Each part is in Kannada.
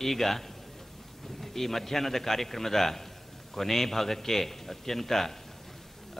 ಈಗ ಈ ಮಧ್ಯಾಹ್ನದ ಕಾರ್ಯಕ್ರಮದ ಕೊನೆ ಭಾಗಕ್ಕೆ ಅತ್ಯಂತ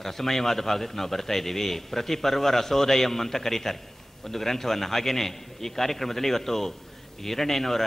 ರಸಮಯವಾದ ಭಾಗಕ್ಕೆ ನಾವು ಬರ್ತಾ ಇದ್ದೀವಿ. ಪ್ರತಿ ಪರ್ವ ರಸೋದಯಂ ಅಂತ ಕರೀತಾರೆ. ಒಂದು ಗ್ರಂಥವನ್ನು. ಹಾಗೆಯೇ ಈ ಕಾರ್ಯಕ್ರಮದಲ್ಲಿ ಇವತ್ತು ಹಿರಣ್ಯನವರ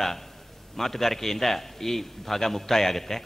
ಮಾತುಗಾರಿಕೆಯಿಂದ ಈ ಭಾಗ ಮುಕ್ತಾಯ ಆಗುತ್ತೆ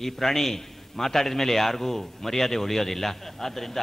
ಈ ಪ್ರಾಣಿ ಮಾತಾಡಿದ ಮೇಲೆ ಯಾರಿಗೂ ಮರ್ಯಾದೆ ಉಳಿಯೋದಿಲ್ಲ. ಆದ್ದರಿಂದ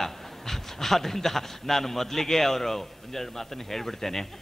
ಆದ್ದರಿಂದ ನಾನು ಮೊದಲಿಗೆ ಅವರು ಒಂದೆರಡು ಮಾತನ್ನು ಹೇಳಿಬಿಡ್ತೇನೆ.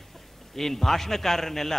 ಈ ಭಾಷಣಕಾರರನ್ನೆಲ್ಲ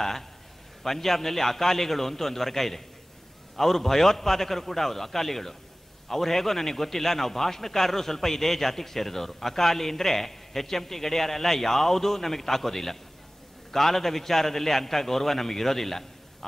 ಪಂಜಾಬ್ನಲ್ಲಿ ಅಕಾಲಿಗಳು ಅಂತ ಒಂದು ವರ್ಗ ಇದೆ. ಅವರು ಭಯೋತ್ಪಾದಕರು ಕೂಡ ಹೌದು, ಅಕಾಲಿಗಳು. ಅವ್ರು ಹೇಗೋ ನನಗೆ ಗೊತ್ತಿಲ್ಲ, ನಾವು ಭಾಷಣಕಾರರು ಸ್ವಲ್ಪ ಇದೇ ಜಾತಿಗೆ ಸೇರಿದವರು. ಅಕಾಲಿ ಅಂದರೆ ಹೆಚ್ ಎಂ ಟಿ ಗಡಿಯಾರ ಎಲ್ಲ ಯಾವುದೂ ನಮಗೆ ತಾಕೋದಿಲ್ಲ. ಕಾಲದ ವಿಚಾರದಲ್ಲಿ ಅಂಥ ಗೌರವ ನಮಗಿರೋದಿಲ್ಲ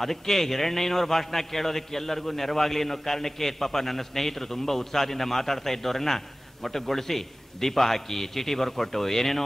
ಅದಕ್ಕೆ ಹಿರಣ್ಣಯ್ಯನವ್ರ ಭಾಷಣ ಕೇಳೋದಕ್ಕೆ ಎಲ್ಲರಿಗೂ ನೆರವಾಗಲಿ ಅನ್ನೋ ಕಾರಣಕ್ಕೆ ಪಾಪ ನನ್ನ ಸ್ನೇಹಿತರು ತುಂಬ ಉತ್ಸಾಹದಿಂದ ಮಾತಾಡ್ತಾ ಇದ್ದವರನ್ನ ಮೊಟಕುಗೊಳಿಸಿ ದೀಪ ಹಾಕಿ ಚೀಟಿ ಬರ್ಕೊಟ್ಟು ಏನೇನೋ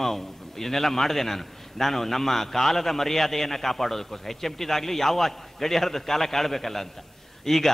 ಇದನ್ನೆಲ್ಲ ಮಾಡಿದೆ ನಾನು. ನಾನು ನಮ್ಮ ಕಾಲದ ಮರ್ಯಾದೆಯನ್ನು ಕಾಪಾಡೋದಕ್ಕೋಸ್ಕರ ಹೆಚ್ ಎಂ ಟಿದಾಗಲಿ ಯಾವ ಗಡಿಯಾರದ ಕಾಲ ಕಾಡಬೇಕಲ್ಲ ಅಂತ. ಈಗ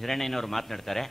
ಹಿರಣ್ಣಯ್ಯನವರು ಮಾತನಾಡ್ತಾರೆ,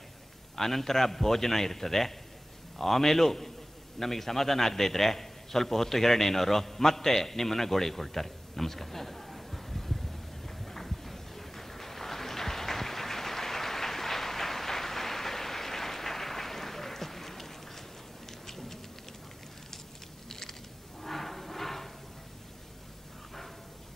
ಅನಂತರ ಭೋಜನ ಇರ್ತದೆ. ಆಮೇಲೂ ನಮಗೆ ಸಮಾಧಾನ ಆಗದೇ ಇದ್ದರೆ ಸ್ವಲ್ಪ ಹೊತ್ತು ಹಿರಣ್ಣಯ್ಯನವರು ಮತ್ತೆ ನಿಮ್ಮನ್ನು ಗೋಳಿಕೊಳ್ತಾರೆ ನಮಸ್ಕಾರ.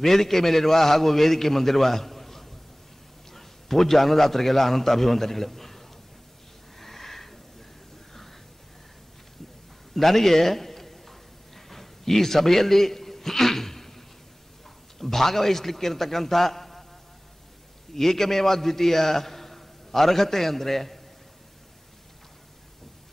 ವೇದಿಕೆ ಮೇಲಿರುವ ಹಾಗೂ ವೇದಿಕೆ ಮುಂದಿರುವ ಪೂಜ್ಯ ಅನ್ನದಾತರಿಗೆಲ್ಲ ಅನಂತ ಅಭಿವಂದನೆಗಳು. ನನಗೆ ಈ ಸಭೆಯಲ್ಲಿ ಭಾಗವಹಿಸಲಿಕ್ಕಿರ್ತಕ್ಕಂಥ ಏಕಮೇವ ದ್ವಿತೀಯ ಅರ್ಹತೆ ಅಂದರೆ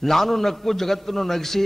ನಾನು ನಕ್ಕು ಜಗತ್ತನ್ನು ನಗಿಸಿ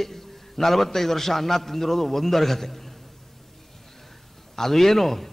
ನಲವತ್ತೈದು ವರ್ಷ ಅನ್ನ ತಿಂದಿರೋದು ಒಂದು ಅರ್ಹತೆ. ಅದು ಏನು?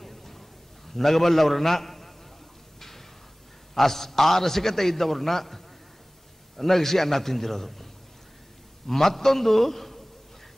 ನಗಬಲ್ಲವ್ರನ್ನ ಆ ರಸಿಕತೆ ಇದ್ದವ್ರನ್ನ ನಗಿಸಿ ಅನ್ನ ತಿಂದಿರೋದು. ಮತ್ತೊಂದು,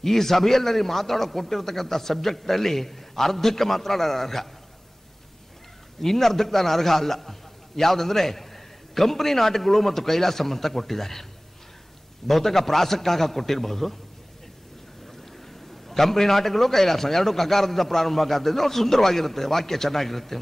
ಈ ಸಭೆಯಲ್ಲಿ ನನಗೆ ಮಾತಾಡೋ ಕೊಟ್ಟಿರ್ತಕ್ಕಂಥ ಸಬ್ಜೆಕ್ಟಲ್ಲಿ ಅರ್ಧಕ್ಕೆ ನಾನು ಅರ್ಹ. ಇನ್ನರ್ಧಕ್ಕೆ ನಾನು ಅರ್ಹ ಅಲ್ಲ. ಯಾವುದಂದರೆ, ಕಂಪನಿ ನಾಟಕಗಳು ಮತ್ತು ಕೈಲಾಸಂ ಅಂತ ಕೊಟ್ಟಿದ್ದಾರೆ. ಬಹುತೇಕ ಪ್ರಾಸಕ್ಕಾಗ ಕೊಟ್ಟಿರ್ಬೋದು. ಕಂಪನಿ ನಾಟಕಗಳು ಕೈಲಾಸ. ಎರಡು ಕಕಾರದಿಂದ ಪ್ರಾರಂಭ ಆಗುತ್ತೆ ಸುಂದರವಾಗಿರುತ್ತೆ, ವಾಕ್ಯ ಚೆನ್ನಾಗಿರುತ್ತೆ.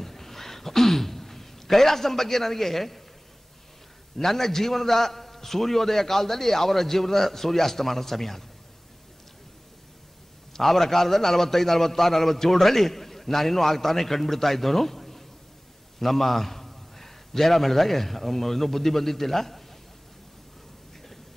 ಕೈಲಾಸಂ ಬಗ್ಗೆ ನನಗೆ ನನ್ನ ಜೀವನದ ಸೂರ್ಯೋದಯ ಕಾಲದಲ್ಲಿ ಅವರ ಜೀವನದ ಸೂರ್ಯಾಸ್ತಮಾನದ ಸಮಯ ಅದು. ಅವರ ಕಾಲದಲ್ಲಿ ನಲವತ್ತೈದು, ನಲವತ್ತಾರು, ನಲವತ್ತೇಳರಲ್ಲಿ ನಾನಿನ್ನೂ ಆಗ್ತಾನೆ ಕಂಡುಬಿಡ್ತಾ ಇದ್ದವನು. ನಮ್ಮ ಜಯರಾಮ್ ಹೇಳಿದಾಗೆ ಇನ್ನೂ ಬುದ್ಧಿ ಬಂದಿತ್ತಿಲ್ಲ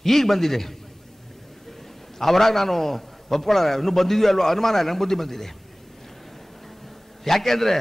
ಈಗ ಬಂದಿದೆ. ಅವರಾಗ ನಾನು ಒಪ್ಕೊಳ್ಳೋಣ ಇನ್ನೂ ಬಂದಿದ್ವಿ ಅಲ್ವ? ಅನುಮಾನ ನಂಗೆ ಬುದ್ಧಿ ಬಂದಿದೆ. ಯಾಕೆಂದರೆ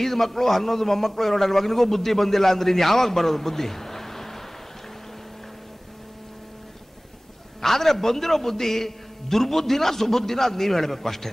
ಐದು ಮಕ್ಕಳು, ಹನ್ನೊಂದು ಮೊಮ್ಮಕ್ಕಳು, ಎರಡು ನನ್ನ ಬುದ್ಧಿ ಬಂದಿಲ್ಲ ಅಂದ್ರೆ ಇನ್ನು ಯಾವಾಗ ಬರೋದು ಬುದ್ಧಿ? ಆದರೆ ಬಂದಿರೋ ಬುದ್ಧಿ ದುರ್ಬುದ್ಧಿನ ಸುಬುದ್ಧಿನ ಅದು ನೀವು ಹೇಳಬೇಕು ಅಷ್ಟೇ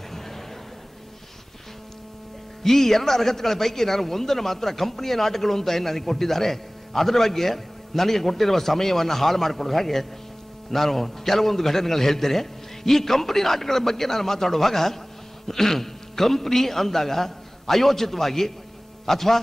ಈ ಎರಡು ಅರ್ಹತೆಗಳ ಪೈಕಿ ನಾನು ಒಂದನ್ನು ಮಾತ್ರ ಕಂಪನಿಯ ನಾಟಕಗಳು ಅಂತ ಏನು ನನಗೆ ಕೊಟ್ಟಿದ್ದಾರೆ, ಅದರ ಬಗ್ಗೆ ನನಗೆ ಕೊಟ್ಟಿರುವ ಸಮಯವನ್ನು ಹಾಳು ಮಾಡಿಕೊಡೋದು ಹಾಗೆ ನಾನು ಕೆಲವೊಂದು ಘಟನೆಗಳು ಹೇಳ್ತೇನೆ. ಈ ಕಂಪನಿ ನಾಟಕಗಳ ಬಗ್ಗೆ ನಾನು ಮಾತಾಡುವಾಗ ಕಂಪ್ನಿ ಅಂದಾಗ ಅಯೋಚಿತವಾಗಿ ಅಥವಾ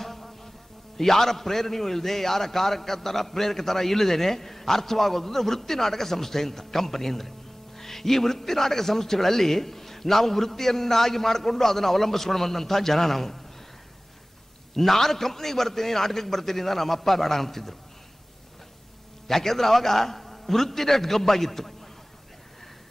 ಯಾರ ಪ್ರೇರಣೆಯೂ ಇಲ್ಲದೆ, ಯಾರ ಕಾರಕ ಥರ ಪ್ರೇರಕ ಥರ ಇಲ್ಲದೇನೆ ಅರ್ಥವಾಗೋದು ಅಂದರೆ ವೃತ್ತಿ ನಾಟಕ ಸಂಸ್ಥೆ ಅಂತ, ಕಂಪನಿ ಅಂದರೆ. ಈ ವೃತ್ತಿ ನಾಟಕ ಸಂಸ್ಥೆಗಳಲ್ಲಿ ನಾವು ವೃತ್ತಿಯನ್ನಾಗಿ ಮಾಡಿಕೊಂಡು ಅದನ್ನು ಅವಲಂಬಿಸ್ಕೊಂಡು ಬಂದಂಥ ಜನ ನಾವು. ನಾನು ಕಂಪ್ನಿಗೆ ಬರ್ತೀನಿ, ನಾಟಕಕ್ಕೆ ಬರ್ತೀನಿ ಅಂತ ನಮ್ಮ ಅಪ್ಪ ಬೇಡ ಅಂತಿದ್ರು. ಯಾಕೆಂದ್ರೆ ಅವಾಗ ವೃತ್ತಿನೇ ಗಬ್ಬಾಗಿತ್ತು.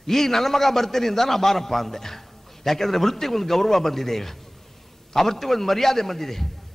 ಈಗ ನನ್ನ ಮಗ ಬರ್ತೀನಿ ಅಂತ ನಾ ಬಾರಪ್ಪ ಅಂದೆ. ಯಾಕೆಂದರೆ ವೃತ್ತಿಗೆ ಒಂದು ಗೌರವ ಬಂದಿದೆ ಈಗ. ಆ ವೃತ್ತಿಗೆ ಒಂದು ಮರ್ಯಾದೆ ಬಂದಿದೆ.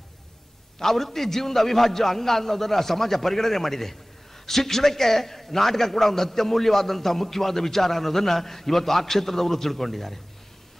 ಆ ವೃತ್ತಿ ಜೀವನದ ಅವಿಭಾಜ್ಯ ಅಂಗ ಅನ್ನೋದನ್ನು ಸಮಾಜ ಪರಿಗಣನೆ ಮಾಡಿದೆ. ಶಿಕ್ಷಣಕ್ಕೆ ನಾಟಕ ಕೂಡ ಒಂದು ಅತ್ಯಮೂಲ್ಯವಾದಂಥ ಮುಖ್ಯವಾದ ವಿಚಾರ ಅನ್ನೋದನ್ನು ಇವತ್ತು ಆ ಕ್ಷೇತ್ರದವರು ತಿಳ್ಕೊಂಡಿದ್ದಾರೆ.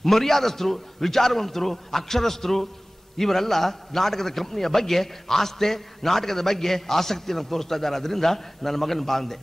ಮರ್ಯಾದಸ್ಥರು, ವಿಚಾರವಂತರು, ಅಕ್ಷರಸ್ಥರು, ಇವರೆಲ್ಲ ನಾಟಕದ ಕಂಪ್ನಿಯ ಬಗ್ಗೆ ಆಸ್ತೆ, ನಾಟಕದ ಬಗ್ಗೆ ಆಸಕ್ತಿಯನ್ನು ತೋರಿಸ್ತಾ ಇದ್ದಾರೆ. ಅದರಿಂದ ನನ್ನ ಮಗನ ಬಾಂದೆ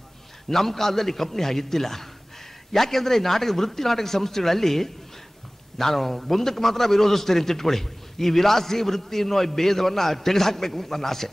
ನಮ್ಮ ಕಾಲದಲ್ಲಿ ಕಂಪ್ನಿ ಆಗಿತ್ತಿಲ್ಲ ಯಾಕೆಂದರೆ ನಾಟಕ, ವೃತ್ತಿ ನಾಟಕ ಸಂಸ್ಥೆಗಳಲ್ಲಿ ನಾನು ಒಂದಕ್ಕೆ ಮಾತ್ರ ವಿರೋಧಿಸ್ತೇನೆ ಅಂತ ಇಟ್ಕೊಳ್ಳಿ. ಈ ವಿಲಾಸಿ, ವೃತ್ತಿ ಅನ್ನೋ ಭೇದವನ್ನು ತೆಗೆದುಹಾಕಬೇಕು ಅಂತ ನನ್ನ ಆಸೆ.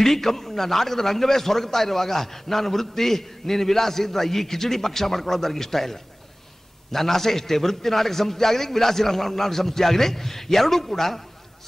ಇಡೀ ಕಂ ನಾಟಕದ ರಂಗವೇ ಸೊರಗ್ತಾ ಇರುವಾಗ ನಾನು ವೃತ್ತಿ, ನೀನು ವಿಲಾಸಿ ಅಂತ ಈ ಕಿಚಡಿ ಪಕ್ಷ ಮಾಡ್ಕೊಳ್ಳೋದು ನನಗೆ ಇಷ್ಟ ಇಲ್ಲ. ನನ್ನ ಆಸೆ ಇಷ್ಟೇ ವೃತ್ತಿ ನಾಟಕ ಸಂಸ್ಥೆ ಆಗಲಿ, ವಿಲಾಸಿ ನಾಟಕ ಸಂಸ್ಥೆ ಆಗಲಿ, ಎರಡೂ ಕೂಡ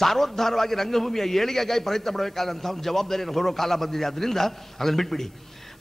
ಸಾರ್ವೋದ್ಧಾರವಾಗಿ ರಂಗಭೂಮಿಯ ಏಳಿಗೆಗಾಗಿ ಪ್ರಯತ್ನ ಪಡಬೇಕಾದಂಥ ಒಂದು ಜವಾಬ್ದಾರಿಯನ್ನು ಹೊರೋ ಕಾಲ ಬಂದಿದೆ. ಆದ್ದರಿಂದ ಅದನ್ನು ಬಿಟ್ಬಿಡಿ.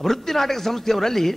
ವೃತ್ತಿ ನಾಟಕ ಸಂಸ್ಥೆಯವರಲ್ಲಿ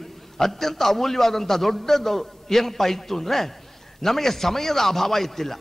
ಅತ್ಯಂತ ಅಮೂಲ್ಯವಾದಂಥ ದೊಡ್ಡ ಏನಪ್ಪ ಇತ್ತು ಅಂದರೆ ನಮಗೆ ಸಮಯದ ಅಭಾವ ಇತ್ತಿಲ್ಲ.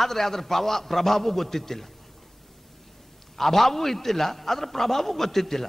ಆದರೆ ಅದರ ಪ್ರಭಾವ ಪ್ರಭಾವವೂ ಗೊತ್ತಿತ್ತಿಲ್ಲ. ಅಭಾವವೂ ಇತ್ತಿಲ್ಲ, ಅದರ ಪ್ರಭಾವವೂ ಗೊತ್ತಿತ್ತಿಲ್ಲ.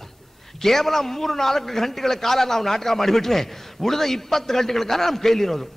ಕೇವಲ ಮೂರು ನಾಲ್ಕು ಗಂಟೆಗಳ ಕಾಲ ನಾವು ನಾಟಕ ಮಾಡಿಬಿಟ್ರೆ ಉಳಿದ ಇಪ್ಪತ್ತು ಗಂಟೆಗಳ ಕಾಲ ನಮ್ಮ ಕೈಲಿರೋದು.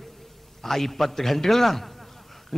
ಆ ಇಪ್ಪತ್ತು ಗಂಟೆಗಳನ್ನ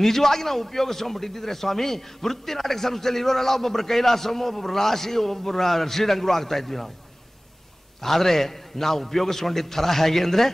ನಿಜವಾಗಿ ನಾವು ಉಪಯೋಗಿಸ್ಕೊಂಡ್ಬಿಟ್ಟಿದ್ದರೆ ಸ್ವಾಮಿ, ವೃತ್ತಿ ನಾಟಕ ಸಂಸ್ಥೆಯಲ್ಲಿ ಇರೋರೆಲ್ಲ ಒಬ್ಬೊಬ್ಬರು ಕೈಲಾಸಮು ಒಬ್ಬೊಬ್ಬರು ರಾಶಿ ಒಬ್ಬೊಬ್ಬರು ಶ್ರೀರಂಗರು ಆಗ್ತಾ ಇದ್ವಿ ನಾವು. ಆದರೆ ನಾವು ಉಪಯೋಗಿಸ್ಕೊಂಡಿದ್ದ ಥರ ಹೇಗೆ ಅಂದರೆ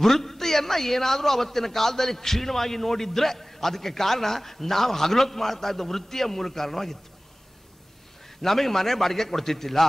ವೃತ್ತಿಯನ್ನು ಏನಾದರೂ ಅವತ್ತಿನ ಕಾಲದಲ್ಲಿ ಕ್ಷೀಣವಾಗಿ ನೋಡಿದ್ರೆ ಅದಕ್ಕೆ ಕಾರಣ ನಾವು ಹಗಲೊತ್ತು ಮಾಡ್ತಾ ಇದ್ದ ವೃತ್ತಿಯ ಮೂಲ ಕಾರಣವಾಗಿತ್ತು. ನಮಗೆ ಮನೆ ಬಾಡಿಗೆ ಕೊಡ್ತಿತ್ತಿಲ್ಲ.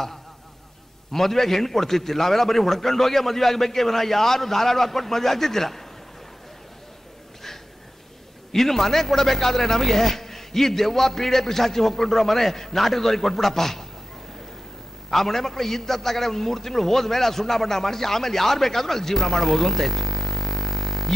ಮದುವೆಗೆ ಹೆಣ್ಣು ಕೊಡ್ತಿತ್ತಿಲ್ಲ. ನಾವೆಲ್ಲ ಬರೀ ಹುಡ್ಕೊಂಡು ಹೋಗಿ ಮದುವೆ ಆಗಬೇಕೇ ವಿನ ಯಾರು ಧಾರಾಳು ಹಾಕ್ಕೊಟ್ಟು ಮದುವೆ ಆಗ್ತಿದ್ದಿಲ್ಲ ಇನ್ನು ಮನೆ ಕೊಡಬೇಕಾದ್ರೆ ನಮಗೆ ಈ ದೆವ್ವ, ಪೀಡೆ, ಪಿಶಾಚಿ ಹೋಗ್ಕೊಂಡಿರೋ ಮನೆ ನಾಟಕದವ್ರಿಗೆ ಕೊಟ್ಬಿಡಪ್ಪ. ಆ ಮನೆ ಮಕ್ಕಳು ಇದ್ದ ಕಡೆ ಒಂದು ಮೂರು ತಿಂಗಳು ಹೋದ್ಮೇಲೆ ಆ ಸುಣ್ಣ ಬಣ್ಣ ಮಾಡಿಸಿ, ಆಮೇಲೆ ಯಾರು ಬೇಕಾದರೂ ಅಲ್ಲಿ ಜೀವನ ಮಾಡ್ಬೋದು ಅಂತ ಇತ್ತು.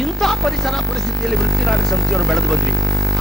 ಇಂಥ ಪರಿಸರ ಪರಿಸ್ಥಿತಿಯಲ್ಲಿ ವೃತ್ತಿ ಸಮಿತಿಯವರು ಬೆಳೆದು ಬಂದ್ವಿ.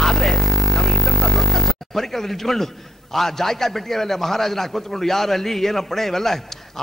ಆದರೆ ನಮಗೆ ಇದ್ದಂಥ ದೊಡ್ಡ ಪರಿಕರಗಳು ಇಟ್ಕೊಂಡು ಆ ಜಾಯ್ಕಾಯಿ ಪೆಟ್ಟಿಗೆ ಮೇಲೆ ಮಹಾರಾಜನ ಕೂತ್ಕೊಂಡು ಯಾರಲ್ಲಿ, ಏನಪ್ಪಣೆ ಇವೆಲ್ಲ,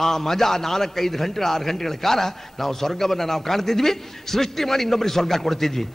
ಆ ಮಜಾ ನಾಲ್ಕೈದು ಗಂಟೆ, ಆರು ಗಂಟೆಗಳ ಕಾಲ ನಾವು ಸ್ವರ್ಗವನ್ನು ನಾವು ಕಾಣ್ತಿದ್ವಿ. ಸೃಷ್ಟಿ ಮಾಡಿ ಇನ್ನೊಬ್ಬರಿಗೆ ಸ್ವರ್ಗ ಕೊಡ್ತಿದ್ವಿ.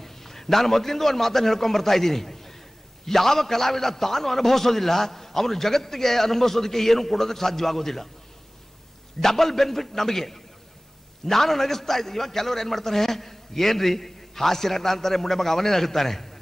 ನಾನು ಮೊದಲಿಂದ ಒಂದು ಮಾತನ್ನು ಹೇಳ್ಕೊಂಡು ಬರ್ತಾ ಇದ್ದೀನಿ. ಯಾವ ಕಲಾವಿದ ತಾನು ಅನುಭವಿಸೋದಿಲ್ಲ, ಅವನು ಜಗತ್ತಿಗೆ ಅನುಭವಿಸೋದಕ್ಕೆ ಏನೂ ಕೊಡೋದಕ್ಕೆ ಸಾಧ್ಯವಾಗೋದಿಲ್ಲ. ಡಬಲ್ ಬೆನಿಫಿಟ್ ನಮಗೆ. ನಾನು ನಗಿಸ್ತಾ ಇದ್ದೆ. ಇವಾಗ ಕೆಲವರು ಏನು ಮಾಡ್ತಾರೆ? ಏನ್ರಿ? ಹಾಸ್ಯ ನಟ ಅಂತಾರೆ, ಮುಂಡೆ ಮಗ ಅವನೇ ನಗುತ್ತಾನೆ.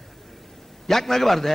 ಯಾಕೆ ನಗಬಾರ್ದೆ?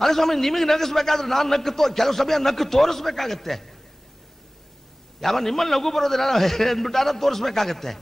ಅಲ್ಲ ಸ್ವಾಮಿ, ನಿಮಗೆ ನಗಿಸ್ಬೇಕಾದ್ರೆ ನಾನು ನಕ್ಕು ತೋ, ಕೆಲವು ಸಮಯ ನಕ್ಕು ತೋರಿಸ್ಬೇಕಾಗತ್ತೆ. ಯಾವ ನಿಮ್ಮಲ್ಲಿ ನಗು ಬರೋದಿಲ್ಲ ಅಂದ್ಬಿಟ್ಟಾರ ತೋರಿಸ್ಬೇಕಾಗತ್ತೆ.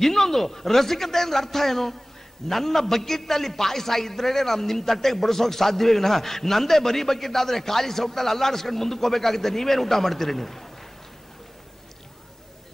ಇನ್ನೊಂದು, ರಸಿಕತೆ ಅಂದ್ರೆ ಅರ್ಥ ಏನು? ನನ್ನ ಬಕೆಟ್ನಲ್ಲಿ ಪಾಯಸ ಇದ್ರೇ ನಾನು ನಿಮ್ಮ ತಟ್ಟೆಗೆ ಬಡಿಸೋಕೆ ಸಾಧ್ಯವೇ ವಿನಃ. ನಂದೇ ಬರೀ ಬಕೆಟ್ ಆದರೆ ಖಾಲಿ ಸೌಟ್ನಲ್ಲಿ ಅಲ್ಲಾಡಿಸ್ಕೊಂಡು ಮುಂದಕ್ಕೆ ಹೋಗಬೇಕಾಗುತ್ತೆ. ನೀವೇನು ಊಟ ಮಾಡ್ತೀರಿ ನೀವು?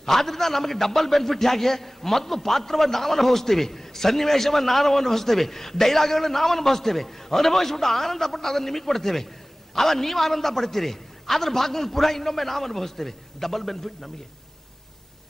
ಆದ್ರಿಂದ ನಮಗೆ ಡಬಲ್ ಬೆನಿಫಿಟ್ ಹೇಗೆ ಮೊದಲು ಪಾತ್ರವನ್ನು ನಾವು ಅನುಭವಿಸ್ತೀವಿ. ಸನ್ನಿವೇಶವನ್ನು ನಾವು ಅನುಭವಿಸ್ತೇವೆ. ಡೈಲಾಗ್ಗಳನ್ನ ನಾವು ಅನುಭವಿಸ್ತೇವೆ. ಅನುಭವಿಸ್ಬಿಟ್ಟು ಆನಂದ ಪಟ್ಟು ಅದನ್ನು ನಿಮಗೆ ಕೊಡ್ತೇವೆ. ಅವ ನೀವು ಆನಂದ ಪಡ್ತೀರಿ. ಅದ್ರ ಭಾಗವನ್ನು ಪುನಃ ಇನ್ನೊಮ್ಮೆ ನಾವು ಅನುಭವಿಸ್ತೇವೆ. ಡಬಲ್ ಬೆನಿಫಿಟ್ ನಮಗೆ.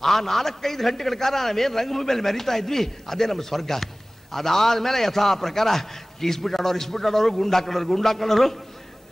ಆ ನಾಲ್ಕೈದು ಗಂಟೆಗಳ ಕಾಲ ನಾವೇನು ರಂಗಭೂಮಿ ಮೇಲೆ ಮೆರಿತಾ ಇದ್ವಿ, ಅದೇ ನಮ್ಮ ಸ್ವರ್ಗ. ಅದಾದಮೇಲೆ ಯಥಾ ಪ್ರಕಾರ ಇಸ್ಬಿಟ್ಟಾಡೋರು ಇಸ್ಬಿಟ್ಟಾಡೋರು ಗುಂಡು ಹಾಕೊಳ್ಳೋರು ಹಾಕೊಳ್ಳೋರು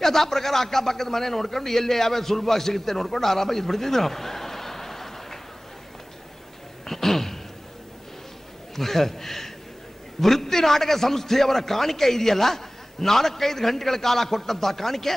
ಯಥಾ ಪ್ರಕಾರ ಅಕ್ಕಪಕ್ಕದ ಮನೆ ನೋಡ್ಕೊಂಡು ಎಲ್ಲಿ ಯಾವ್ಯಾವ ಸುಲಭವಾಗಿ ಸಿಗುತ್ತೆ ನೋಡ್ಕೊಂಡು ಆರಾಮಾಗಿ ಇದ್ಬಿಡ್ತಿದ್ವಿ ನಾವು. ವೃತ್ತಿ ನಾಟಕ ಸಂಸ್ಥೆಯವರ ಕಾಣಿಕೆ ಇದೆಯಲ್ಲ? ನಾಲ್ಕೈದು ಗಂಟೆಗಳ ಕಾಲ ಕೊಟ್ಟಂತಹ ಕಾಣಿಕೆ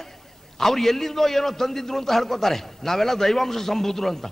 ಅವ್ರು ಎಲ್ಲಿಂದೋ ಏನೋ ತಂದಿದ್ರು ಅಂತ ಹೇಳ್ಕೊತಾರೆ. ನಾವೆಲ್ಲ ದೈವಾಂಶ ಸಂಭೂತರು ಅಂತ.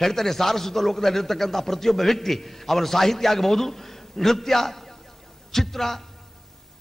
ಹೇಳ್ತಾರೆ ಸಾರಸ್ವತ ಲೋಕದಲ್ಲಿರ್ತಕ್ಕಂಥ ಪ್ರತಿಯೊಬ್ಬ ವ್ಯಕ್ತಿ ಅವರ ಸಾಹಿತ್ಯ ಆಗಬಹುದು, ನೃತ್ಯ ಚಿತ್ರ,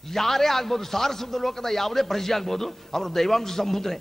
ಯಾರೇ ಆಗ್ಬೋದು, ಸಾರಸ್ವತ ಲೋಕದ ಯಾವುದೇ ಪ್ರಜೆ ಆಗ್ಬೋದು, ಅವರು ದೈವಾಂಶ ಸಂಭೂತರೆ.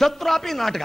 ತತ್ರಾಪಿ ನಾಟಕ.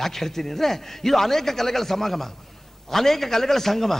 ಯಾಕೆ ಹೇಳ್ತೀನಿ ಅಂದರೆ, ಇದು ಅನೇಕ ಕಲೆಗಳ ಸಮಾಗಮ, ಅನೇಕ ಕಲೆಗಳ ಸಂಗಮ.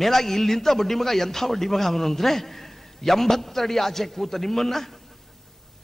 ಮೇಲಾಗಿ ಇಲ್ಲಿಂತ ಬಡ್ಡಿ ಮಗ ಎಂಥ ಬಡ್ಡಿ ಮಗ ಅವನು ಅಂದರೆ, ಎಂಬತ್ತಡಿ ಆಚೆ ಕೂತ ನಿಮ್ಮನ್ನ,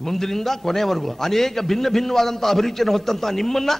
ಮುಂದಿನಿಂದ ಕೊನೆವರೆಗೂ ಅನೇಕ ಭಿನ್ನ ಭಿನ್ನವಾದಂಥ ಅಭಿರುಚಿಯನ್ನು ಹೊತ್ತಂಥ ನಿಮ್ಮನ್ನ,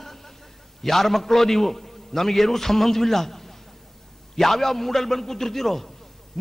ಯಾರ ಮಕ್ಕಳೋ ನೀವು, ನಮಗೇನೂ ಸಂಬಂಧವಿಲ್ಲ. ಯಾವ್ಯಾವ ಮೂಡಲ್ಲಿ ಬಂದು ಕೂತಿರ್ತೀರೋ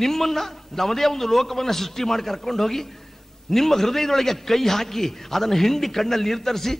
ನಿಮ್ಮನ್ನ ನಮ್ಮದೇ ಒಂದು ಲೋಕವನ್ನು ಸೃಷ್ಟಿ ಮಾಡಿ ಕರ್ಕೊಂಡು ಹೋಗಿ ನಿಮ್ಮ ಹೃದಯದೊಳಗೆ ಕೈ ಹಾಕಿ ಅದನ್ನು ಹಿಂಡಿ ಕಣ್ಣಲ್ಲಿ ನೀರು ತರಿಸಿ,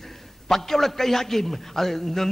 ಪಕ್ಕೆ ಒಳಗೆ ಕೈ ಹಾಕಿ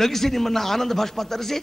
ನಗಿಸಿ ನಿಮ್ಮನ್ನು ಆನಂದ ಭಾಷ್ಪ ತರಿಸಿ,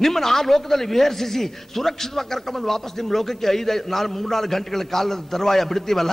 ನಿಮ್ಮನ್ನು ಆ ಲೋಕದಲ್ಲಿ ವಿಹರಿಸಿ ಸುರಕ್ಷಿತವಾಗಿ ಕರ್ಕೊಂಬಂದು ವಾಪಸ್ ನಿಮ್ಮ ಲೋಕಕ್ಕೆ ಐದು ನಾಲ್ಕು ಮೂರ್ನಾಲ್ಕು ಗಂಟೆಗಳ ಕಾಲದ ತರುವಾಯ ಬಿಡ್ತೀವಲ್ಲ,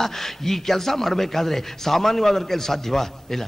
ಈ ಕೆಲಸ ಮಾಡಬೇಕಾದ್ರೆ ಸಾಮಾನ್ಯವಾದವ್ರ ಕೈಲಿ ಸಾಧ್ಯವಾ? ಇಲ್ಲ.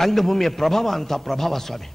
ರಂಗಭೂಮಿಯ ಪ್ರಭಾವ ಅಂತ ಪ್ರಭಾವ ಸ್ವಾಮಿ.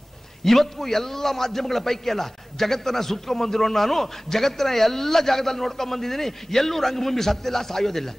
ಇವತ್ತಿಗೂ ಎಲ್ಲ ಮಾಧ್ಯಮಗಳ ಪೈಕಿ ಅಲ್ಲ, ಜಗತ್ತನ್ನ ಸುತ್ಕೊಂಡ್ಬಂದಿರೋ ನಾನು ಜಗತ್ತಿನ ಎಲ್ಲ ಜಾಗದಲ್ಲಿ ನೋಡ್ಕೊಂಡ್ ಬಂದಿದ್ದೀನಿ. ಎಲ್ಲೂ ರಂಗಭೂಮಿ ಸತ್ತಿಲ್ಲ, ಸಾಯೋದಿಲ್ಲ.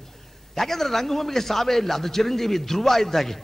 ಯಾಕೆಂದ್ರೆ ರಂಗಭೂಮಿಗೆ ಸಾವೇ ಇಲ್ಲ, ಅದು ಚಿರಂಜೀವಿ ಧ್ರುವ ಇದ್ದಾಗೆ.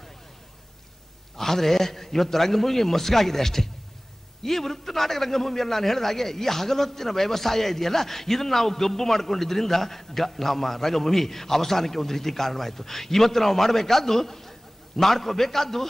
ಆದರೆ ಇವತ್ತು ರಂಗಭೂಮಿ ಮಸ್ಗಾಗಿದೆ ಅಷ್ಟೇ. ಈ ವೃತ್ತ ನಾಟಕ ರಂಗಭೂಮಿಯಲ್ಲಿ ನಾನು ಹೇಳಿದ ಹಾಗೆ, ಈ ಹಗಲೊತ್ತಿನ ವ್ಯವಸಾಯ ಇದೆಯಲ್ಲ, ಇದನ್ನು ನಾವು ಗಬ್ಬು ಮಾಡಿಕೊಂಡಿದ್ದರಿಂದ ಗ, ನಮ್ಮ ರಂಗಭೂಮಿ ಅವಸಾನಕ್ಕೆ ಒಂದು ರೀತಿ ಕಾರಣವಾಯಿತು. ಇವತ್ತು ನಾವು ಮಾಡಬೇಕಾದ್ದು, ಮಾಡ್ಕೋಬೇಕಾದ್ದು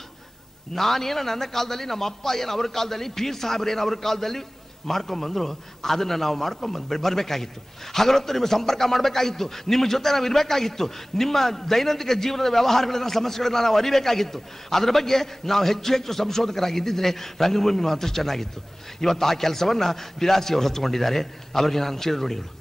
ನಾನೇನು ನನ್ನ ಕಾಲದಲ್ಲಿ, ನಮ್ಮ ಅಪ್ಪ ಏನು ಅವ್ರ ಕಾಲದಲ್ಲಿ, ಪೀರ್ ಸಾಹೇಬ್ರು ಏನು ಅವ್ರ ಕಾಲದಲ್ಲಿ ಮಾಡ್ಕೊಂಬಂದ್ರು ಅದನ್ನು ನಾವು ಮಾಡ್ಕೊಂಬಂದು ಬರಬೇಕಾಗಿತ್ತು. ಹಗಲೊತ್ತು ನಿಮ್ಮ ಸಂಪರ್ಕ ಮಾಡಬೇಕಾಗಿತ್ತು. ನಿಮ್ಮ ಜೊತೆ ನಾವು ಇರಬೇಕಾಗಿತ್ತು. ನಿಮ್ಮ ದೈನಂದಿನ ಜೀವನದ ವ್ಯವಹಾರಗಳನ್ನು, ಸಮಸ್ಯೆಗಳನ್ನ ನಾವು ಅರಿಬೇಕಾಗಿತ್ತು. ಅದರ ಬಗ್ಗೆ ನಾವು ಹೆಚ್ಚು ಹೆಚ್ಚು ಸಂಶೋಧಕರಾಗಿದ್ದಿದ್ರೆ ರಂಗಭೂಮಿ ಮಾತ್ರ ಚೆನ್ನಾಗಿತ್ತು. ಇವತ್ತು ಆ ಕೆಲಸವನ್ನು ವಿಲಾಸಿ ಅವರು ಹೊತ್ತುಕೊಂಡಿದ್ದಾರೆ ಅವರಿಗೆ ನಾನು ಚಿರಋಣಿಗಳು.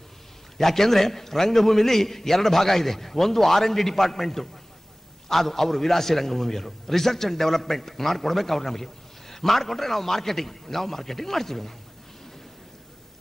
ಯಾಕೆಂದರೆ ರಂಗಭೂಮಿಲಿ ಎರಡು ಭಾಗ ಇದೆ. ಒಂದು ಆರ್ ಎನ್ ಡಿ ಡಿಪಾರ್ಟ್ಮೆಂಟು ಅದು ಅವರು ವಿಲಾಸಿ ರಂಗಭೂಮಿಯರು ರಿಸರ್ಚ್ ಆ್ಯಂಡ್ ಡೆವಲಪ್ಮೆಂಟ್ ಮಾಡಿಕೊಡ್ಬೇಕು ಅವ್ರು ನಮಗೆ. ಮಾಡಿಕೊಟ್ರೆ ನಾವು ಮಾರ್ಕೆಟಿಂಗ್ ನಾವು ಮಾರ್ಕೆಟಿಂಗ್ ಮಾಡ್ತೀವಿ ನಾವು.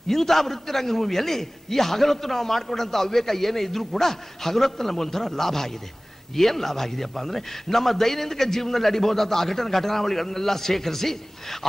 ಇಂಥ ವೃತ್ತಿ ರಂಗಭೂಮಿಯಲ್ಲಿ ಈ ಹಗಲೊತ್ತು ನಾವು ಮಾಡಿಕೊಂಡಂಥ ಅವಿವೇಕ ಏನೇ ಇದ್ರೂ ಕೂಡ ಹಗಲೊತ್ತು ನಮಗೊಂಥರ ಲಾಭ ಆಗಿದೆ. ಏನು ಲಾಭ ಆಗಿದೆಯಪ್ಪ ಅಂದರೆ ನಮ್ಮ ದೈನಂದಿನ ಜೀವನದಲ್ಲಿ ಅಡಿಬಹುದಾದ ಘಟನೆ, ಘಟನಾವಳಿಗಳನ್ನೆಲ್ಲ ಸೇಕರಿಸಿ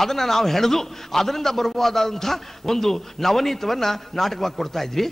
ಅದನ್ನು ನಾವು ಹೆಣೆದು ಅದರಿಂದ ಬರಬಹುದಾದಂಥ ಒಂದು ನವನೀತವನ್ನು ನಾಟಕವಾಗಿ ಕೊಡ್ತಾ ಇದ್ವಿ.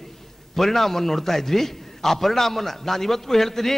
ಪರಿಣಾಮವನ್ನು ನೋಡ್ತಾ ಇದ್ವಿ. ಆ ಪರಿಣಾಮನ ನಾನು ಇವತ್ತಿಗೂ ಹೇಳ್ತೀನಿ,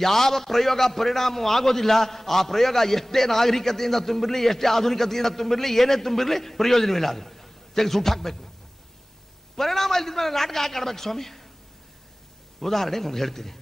ಯಾವ ಪ್ರಯೋಗ ಪರಿಣಾಮ ಆಗೋದಿಲ್ಲ. ಆ ಪ್ರಯೋಗ ಎಷ್ಟೇ ನಾಗರಿಕತೆಯಿಂದ ತುಂಬಿರಲಿ, ಎಷ್ಟೇ ಆಧುನಿಕತೆಯಿಂದ ತುಂಬಿರಲಿ, ಏನೇ ತುಂಬಿರಲಿ ಪ್ರಯೋಜನವಿಲ್ಲ ಅದು. ತೆಗೆದು ಸುಟ್ಟಾಕಬೇಕು ಪರಿಣಾಮ ಇಲ್ದಿದ್ಮೇಲೆ ನಾಟಕ ಯಾಕೆ ಆಡ್ಬೇಕು ಸ್ವಾಮಿ? ಉದಾಹರಣೆ ನಾನು ಹೇಳ್ತೀನಿ.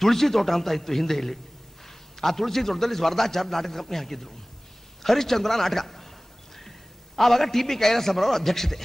ತುಳಸಿ ತೋಟ ಅಂತ ಇತ್ತು ಹಿಂದೆ ಇಲ್ಲಿ ಆ ತುಳಸಿ ತೋಟದಲ್ಲಿ ಸ್ವರ್ಧಾಚಾರ ನಾಟಕ ಕಂಪ್ನಿ ಹಾಕಿದ್ರು. ಹರಿಶ್ಚಂದ್ರ ನಾಟಕ. ಆವಾಗ ಟಿ ಪಿ ಕೈಲಾಸಬರವರು ಅಧ್ಯಕ್ಷತೆ.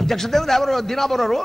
ಅಧ್ಯಕ್ಷತೆ ಅಂದರೆ ಅವರು ದಿನ ಬರೋರು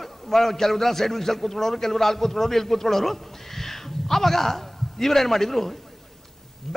ಕೆಲವು ದಿನ ಸೈಡ್ ವಿಂಗ್ಸಲ್ಲಿ ಕೂತ್ಕೊಳ್ಳೋರು ಕೆಲವರು ಅಲ್ಲಿ ಕೂತ್ಕೊಳ್ಳೋರು, ಇಲ್ಲಿ ಕೂತ್ಕೊಳ್ಳೋರು. ಆವಾಗ ಇವರೇನು ಮಾಡಿದರು?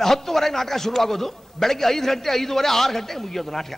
ಹತ್ತುವರೆಗೆ ನಾಟಕ ಶುರುವಾಗೋದು, ಬೆಳಗ್ಗೆ ಐದು ಗಂಟೆ, ಐದೂವರೆ, ಆರು ಗಂಟೆಗೆ ಮುಗಿಯೋದು ನಾಟಕ.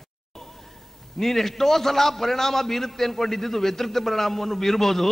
ನೀನು ಎಷ್ಟೋ ಸಲ ಪರಿಣಾಮ ಬೀರುತ್ತೆ ಅಂದ್ಕೊಂಡಿದ್ದು ವ್ಯತಿರಿಕ್ತ ಪರಿಣಾಮವನ್ನು ಬೀರ್ಬೋದು.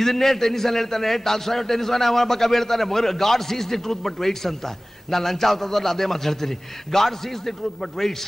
ಇದನ್ನೇ ಟೆನ್ನಿಸಲ್ಲಿ ಹೇಳ್ತಾನೆ ಟಾಲ್ಸ್ಟಾಯ್ ಟೆನ್ನಿಸ್ ಅವನ ಕವಿ ಹೇಳ್ತಾನೆ God sees the truth but waits ಅಂತ. ನಾನು ಲಂಚ ಆಗ್ತದಲ್ಲ ಅದೇ ಮಾತು ಹೇಳ್ತೀನಿ. God sees the truth but waits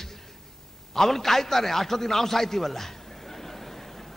ಅವನು ಕಾಯ್ತಾನೆ, ಅಷ್ಟೊತ್ತಿಗೆ ನಾವು ಸಾಯ್ತೀವಲ್ಲ.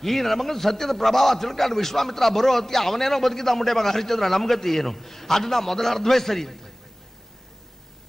ಈ ನಮಗ ಸತ್ಯದ ಪ್ರಭಾವ ತಿಳ್ಕೊಂಡು ವಿಶ್ವಾಮಿತ್ರ ಬರೋ ಹೊತ್ತಿಗೆ ಅವನೇನೋ ಬದುಕಿದ್ದ ಮುಂಡೆ ಮಗ ಹರಿಚಂದ್ರ ನಮ್ಗತಿ ಏನು? ಅದನ್ನ ಮೊದಲ ಅರ್ಧವೇ ಸರಿ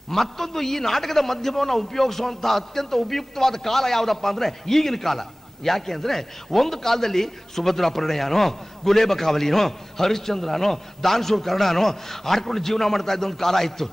ಮತ್ತೊಂದು ಈ ನಾಟಕದ ಮಾಧ್ಯಮವನ್ನು ಉಪಯೋಗಿಸುವಂತಹ ಅತ್ಯಂತ ಉಪಯುಕ್ತವಾದ ಕಾಲ ಯಾವುದಪ್ಪ ಅಂದ್ರೆ ಈಗಿನ ಕಾಲ. ಯಾಕೆ ಅಂದ್ರೆ ಒಂದು ಕಾಲದಲ್ಲಿ ಸುಭದ್ರ ಪ್ರಣಯನೋ, ಗುಲೇಬ ಕಾವಲಿನೋ, ಹರಿಶ್ಚಂದ್ರನೋ ದಾನ್ಸೂರ್ ಕರ್ಣನೋ ಆಡ್ಕೊಂಡು ಜೀವನ ಮಾಡ್ತಾ ಇದ್ದ ಒಂದು ಕಾಲ ಇತ್ತು.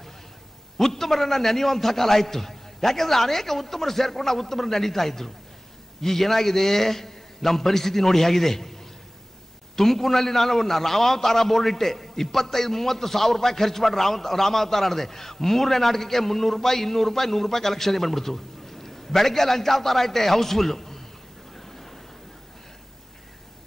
ಉತ್ತಮರನ್ನ ನೆನೆಯುವಂಥ ಕಾಲ ಇತ್ತು. ಯಾಕೆಂದ್ರೆ ಅನೇಕ ಉತ್ತಮರು ಸೇರ್ಕೊಂಡು ಆ ಉತ್ತಮರು ನೆನೀತಾ ಇದ್ರು. ಈಗ ಏನಾಗಿದೆ? ನಮ್ಮ ಪರಿಸ್ಥಿತಿ ನೋಡಿ ಹೇಗಿದೆ. ತುಮಕೂರಿನಲ್ಲಿ ನಾನು ರಾಮಾವತಾರ ಬೋರ್ಡ್ ಇಟ್ಟೆ. ಇಪ್ಪತ್ತೈದು, ಮೂವತ್ತು ಸಾವಿರ ರೂಪಾಯಿ ಖರ್ಚು ಮಾಡಿ ರಾಮ, ರಾಮಾವತಾರ ಆಡಿದೆ. ಮೂರನೇ ನಾಟಕಕ್ಕೆ ಮುನ್ನೂರು ರೂಪಾಯಿ, ಇನ್ನೂರು ರೂಪಾಯಿ, ನೂರು ರೂಪಾಯಿ ಕಲೆಕ್ಷನ್ ಬಂದ್ಬಿಡ್ತು. ಬೆಳಗ್ಗೆ ಲಂಚಾವತಾರ ಇಟ್ಟೆ ಹೌಸ್ಫುಲ್ಲು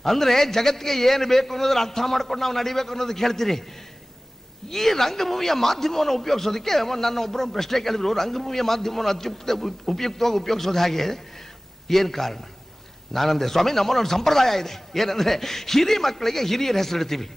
ಅಂದರೆ ಜಗತ್ತಿಗೆ ಏನು ಬೇಕು ಅನ್ನೋದ್ರ ಅರ್ಥ ಮಾಡ್ಕೊಂಡು ನಾವು ನಡಿಬೇಕು ಅನ್ನೋದಕ್ಕೆ ಹೇಳ್ತೀನಿ ಈ ರಂಗಭೂಮಿಯ ಮಾಧ್ಯಮವನ್ನು ಉಪಯೋಗಿಸೋದಕ್ಕೆ ನನ್ನ ಒಬ್ಬರೊಂದು ಪ್ರಶ್ನೆ ಕೇಳಿದ್ರು. ರಂಗಭೂಮಿಯ ಮಾಧ್ಯಮವನ್ನು ಅತ್ಯುಕ್ತ ಉಪಯುಕ್ತವಾಗಿ ಉಪಯೋಗಿಸೋದು ಹಾಗೆ? ಏನು ಕಾರಣ? ನಾನಂದೆ, ಸ್ವಾಮಿ ನಮ್ಮಲ್ಲಿ ಒಂದು ಸಂಪ್ರದಾಯ ಇದೆ. ಏನಂದರೆ ಹಿರಿ ಮಕ್ಕಳಿಗೆ ಹಿರಿಯರ ಹೆಸರಿಡ್ತೀವಿ.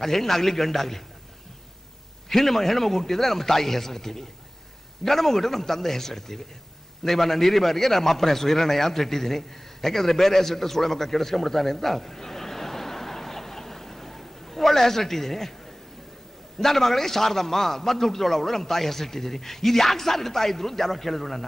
ಅದು ಹೆಣ್ಣಾಗಲಿ, ಗಂಡಾಗಲಿ. ಹೆಣ್ಣು ಮ, ಹೆಣ್ಣು ಮಗು ಹುಟ್ಟಿದ್ರೆ ನಮ್ಮ ತಾಯಿ ಹೆಸರಿಡ್ತೀವಿ. ಗಂಡು ಮಗು ಹುಟ್ಟಿದ್ರೆ ನಮ್ಮ ತಂದೆ ಹೆಸರಿಡ್ತೀವಿ. ನೀವು ನನ್ನ ಹಿರಿಬಾರಿಗೆ ನಮ್ಮ ಅಪ್ಪನ ಹೆಸರು ಹಿರಣಯ್ಯ ಅಂತ ಇಟ್ಟಿದ್ದೀನಿ. ಯಾಕೆಂದರೆ ಬೇರೆ ಹೆಸರಿಟ್ಟು ಸುಳೆ ಮಕ್ಕ ಕೆಡಿಸ್ಕೊಂಡ್ಬಿಡ್ತಾನೆ ಅಂತ ಒಳ್ಳೆ ಹೆಸರಿಟ್ಟಿದ್ದೀನಿ. ನನ್ನ ಮಗಳಿಗೆ ಶಾರದಮ್ಮ, ಮದ್ದು ಹುಟ್ಟಿದೊಳವಳು ನಮ್ಮ ತಾಯಿ ಹೆಸರಿಟ್ಟಿದ್ದೀನಿ. ಇದು ಯಾಕೆ ಸಾರ್ ಇಡ್ತಾ ಇದ್ರು ಅಂತ ಯಾರೋ ಕೇಳಿದ್ರು ನನ್ನ.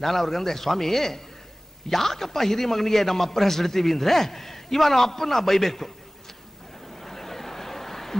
ನಾನು ಅವ್ರಿಗಂದೆ, ಸ್ವಾಮಿ ಯಾಕಪ್ಪ ಹಿರಿ ಮಗನಿಗೆ ನಮ್ಮ ಅಪ್ಪನ ಹೆಸರಿಡ್ತೀವಿ ಅಂದರೆ, ಇವ ನಮ್ಮ ಅಪ್ಪನ ಬೈಬೇಕು.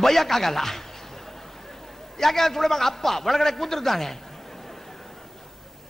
ಬೈಯಕ್ಕಾಗಲ್ಲ. ಯಾಕೆ ಮಗ ಅಪ್ಪ ಒಳಗಡೆ ಕೂತಿರ್ತಾನೆ.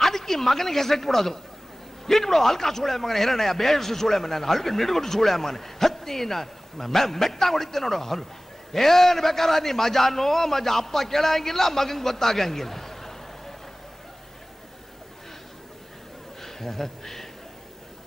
ಅದಕ್ಕೆ ಮಗನಿಗೆ ಹೆಸರಿಟ್ಬಿಡೋದು ಇಟ್ಬಿಡು, ಅಲ್ಕ ಸೂಳೆ ಮಗನ ಹಿರಣಯ್ಯ ಬೇಸು ಸೂಳೆ ಮನೆ ಅಲ್ಕ ನಿಡ್ಬಿಟ್ಟು ಸೂಳೆ ಮಗನ, ಹತ್ತಿನ ಬೆಟ್ಟ ಹೊಡಿತೆ ನೋಡು ಹಲ್ ಏನು ಬೇಕಾರ ನೀ ಮಜಾನೋ, ಮಜಾ, ಅಪ್ಪ ಕೇಳಂಗಿಲ್ಲ ಮಗನ್ ಗೊತ್ತಾಗಂಗಿಲ್ಲ.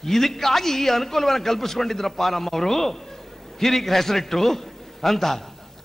ಇದಕ್ಕಾಗಿ ಈ ಅನುಕೂಲವನ್ನು ಕಲ್ಪಿಸ್ಕೊಂಡಿದ್ರಪ್ಪ ನಮ್ಮವರು. ಹಿರಿಕ್ ಹೆಸರಿಟ್ಟು ಅಂತ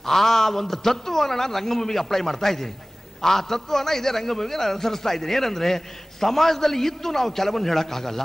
ಆ ಒಂದು ತತ್ವವನ್ನು ನಾನು ರಂಗಭೂಮಿಗೆ ಅಪ್ಲೈ ಮಾಡ್ತಾ ಇದ್ದೀನಿ. ಆ ತತ್ವವನ್ನು ಇದೇ ರಂಗಭೂಮಿಗೆ ನಾನು ಅನುಸರಿಸ್ತಾ ಇದ್ದೀನಿ. ಏನಂದ್ರೆ, ಸಮಾಜದಲ್ಲಿ ಇದ್ದು ನಾವು ಕೆಲವನ್ನು ಹೇಳೋಕ್ಕಾಗಲ್ಲ.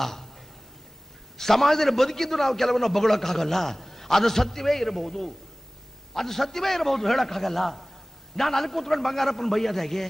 ಸಮಾಜದಲ್ಲಿ ಬದುಕಿದ್ದು ನಾವು ಕೆಲವನ್ನು ಬಗಳೋಕ್ಕಾಗಲ್ಲ. ಅದು ಸತ್ಯವೇ ಇರಬಹುದು. ಅದು ಸತ್ಯವೇ ಇರಬಹುದು ಹೇಳೋಕ್ಕಾಗಲ್ಲ. ನಾನು ಅಲ್ಲಿ ಕೂತ್ಕೊಂಡು ಬಂಗಾರಪ್ಪನ ಬೈಯೋದು ಹೇಗೆ?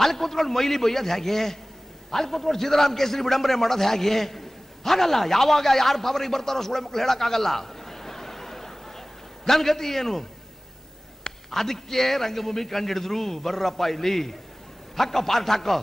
ಅಲ್ಲಿ ಕೂತ್ಕೊಂಡು ಮೈಲಿ ಬೈಯೋದು ಹೇಗೆ? ಅಲ್ಲಿ ಕೂತ್ಕೊಂಡು ಸಿದ್ದರಾಮ್ ಕೇಸರಿ ವಿಡಂಬನೆ ಮಾಡೋದು ಹೇಗೆ? ಹಾಗಲ್ಲ, ಯಾವಾಗ ಯಾರು ಪವರಿಗೆ ಬರ್ತಾರೋ ಸುಳೆ ಮಕ್ಕಳು ಹೇಳೋಕ್ಕಾಗಲ್ಲ. ನನ್ನ ಗತಿ ಏನು? ಅದಕ್ಕೆ ರಂಗಭೂಮಿ ಕಂಡಿಡಿದ್ರು, ಬರ್ರಪ್ಪ ಇಲ್ಲಿ. ಹಾಕೋ ಪಾರ್ಟ್ ಹಾಕೋ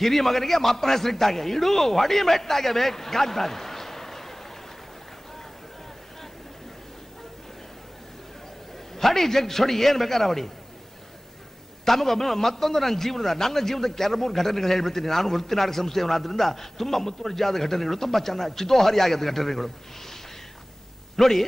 ಹಿರಿಯ ಮಗನಿಗೆ ಮಪ್ಪನ ಹೆಸರಿಟ್ಟಾಗೆ ಇಡು ಹೊಡಿ ಮೆಟ್ಟಾಗೆ ಬೇಕಾಗ್ತಾನೆ ಹಡಿ ಜಗ್ ಹೊಡಿ ಏನು ಬೇಕಾರ ಹೊಡಿ. ತಮಗೊಬ್ಬ ಮತ್ತೊಂದು ನನ್ನ ಜೀವನದ ನನ್ನ ಜೀವನದ ಮೂರು ಘಟನೆಗಳು ಹೇಳ್ಬಿಡ್ತೀನಿ. ನಾನು ವೃತ್ತಿ ನಾಟಕ ಸಂಸ್ಥೆಯವನಾದ್ರಿಂದ ತುಂಬ ಮುತುವರ್ಜಿಯಾದ ಘಟನೆಗಳು, ತುಂಬ ಚೆನ್ನಾಗಿ ಚಿತೋಹರಿಯಾಗದ ಘಟನೆಗಳು. ನೋಡಿ,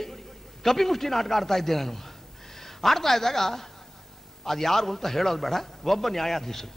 ಕಪಿಮುಷ್ಟಿ ನಾಟಕ ಆಡ್ತಾ ಇದ್ದೆ ನಾನು. ಆಡ್ತಾ ಇದ್ದಾಗ ಅದು ಯಾರು ಅಂತ ಹೇಳೋದು ಬೇಡ. ಒಬ್ಬ ನ್ಯಾಯಾಧೀಶರು.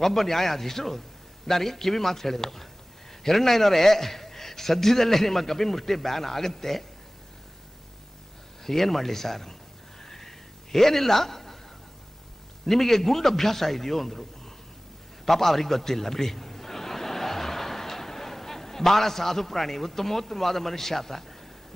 ಒಬ್ಬ ನ್ಯಾಯಾಧೀಶರು ನನಗೆ ಕಿವಿ ಮಾತು ಹೇಳಿದರು. ಹಿರಣ್ಣಯ್ಯನವರೇ, ಸದ್ಯದಲ್ಲೇ ನಿಮ್ಮ ಕಪಿಮುಷ್ಟಿ ಬ್ಯಾನ್ ಆಗುತ್ತೆ. ಏನು ಮಾಡಲಿ ಸರ್? ಏನಿಲ್ಲ ನಿಮಗೆ ಗುಂಡು ಅಭ್ಯಾಸ ಇದೆಯೋ ಅಂದರು. ಪಾಪ ಅವ್ರಿಗೆ ಗೊತ್ತಿಲ್ಲ, ಬಿಡಿ. ಬಹಳ ಸಾಧು ಪ್ರಾಣಿ, ಉತ್ತಮೋತ್ತಮವಾದ ಮನುಷ್ಯ ಆತ.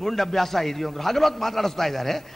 ಗುಂಡು ಅಭ್ಯಾಸ ಇದೆಯೋ ಅಂದ್ರು. ಹಗಲೊತ್ತು ಮಾತಾಡಿಸ್ತಾ ಇದ್ದಾರೆ.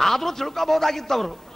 ಆದರೂ ತಿಳ್ಕೊಬಹುದಾಗಿತ್ತು ಅವರು.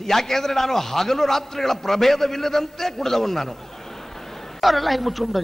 ಯಾಕೆಂದ್ರೆ ನಾನು ಹಗಲು ರಾತ್ರಿಗಳ ಪ್ರಭೇದವಿಲ್ಲದಂತೆ ಕುಡಿದವನು ನಾನು. ಅವರೆಲ್ಲ ಹಿಂಗೆ ಮುಚ್ಕೊಂಡು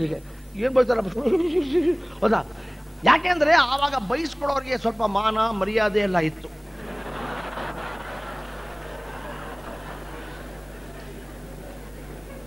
ಏನು ಹೌದಾ? ಯಾಕೆಂದ್ರೆ ಆವಾಗ ಬಯಸ್ಕೊಡೋರಿಗೆ ಸ್ವಲ್ಪ ಮಾನ, ಮರ್ಯಾದೆ ಎಲ್ಲ ಇತ್ತು.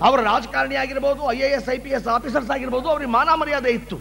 ಅವರು ರಾಜಕಾರಣಿ ಆಗಿರ್ಬೋದು, I A S, I P S officers ಆಗಿರ್ಬೋದು, ಅವ್ರಿಗೆ ಮಾನ, ಮರ್ಯಾದೆ ಇತ್ತು.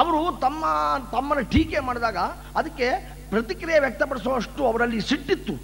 ಅವರು ತಮ್ಮ, ತಮ್ಮನ್ನು ಟೀಕೆ ಮಾಡಿದಾಗ ಅದಕ್ಕೆ ಪ್ರತಿಕ್ರಿಯೆ ವ್ಯಕ್ತಪಡಿಸುವಷ್ಟು ಅವರಲ್ಲಿ ಸಿಟ್ಟಿತ್ತು.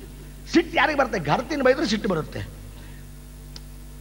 ಸಿಟ್ಟು ಯಾರಿಗೆ ಬರುತ್ತೆ? ಘರ್ತಿನ ಬೈದ್ರೆ ಸಿಟ್ಟು ಬರುತ್ತೆ.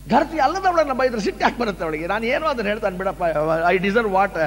ಘರ್ತಿ ಅಲ್ಲದವಳನ್ನ ಬೈದ್ರೆ ಸಿಟ್ಟು ಯಾಕೆ ಬರುತ್ತೆ ಅವಳಿಗೆ? ನಾನು ಏನೋ ಅದನ್ನು ಹೇಳ್ತಾನೆ, ಬಿಡಪ್ಪ I deserve what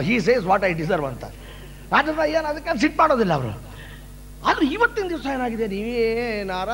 he says what I deserve ಅಂತ. ಆದ್ದರಿಂದ ಏನು, ಅದಕ್ಕೆ ಸಿಟ್ಟು ಮಾಡೋದಿಲ್ಲ ಅವರು. ಆದ್ರೆ ಇವತ್ತಿನ ದಿವಸ ಏನಾಗಿದೆ? ನೀವೇನಾರ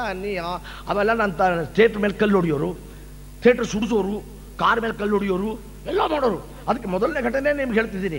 ಆ- ಅವೆಲ್ಲ ನನ್ನ ಥಿಯೇಟ್ರ್ ಮೇಲೆ ಕಲ್ಲು ಹೊಡಿಯೋರು, ಥಿಯೇಟ್ರ್ ಸುಡಿಸೋರು, ಕಾರ್ ಮೇಲೆ ಕಲ್ಲು ಹೊಡಿಯೋರು, ಎಲ್ಲ ಮಾಡೋರು. ಅದಕ್ಕೆ ಮೊದಲನೇ ಘಟನೆ ನಿಮ್ಗೆ ಹೇಳ್ತಿದ್ದೀನಿ.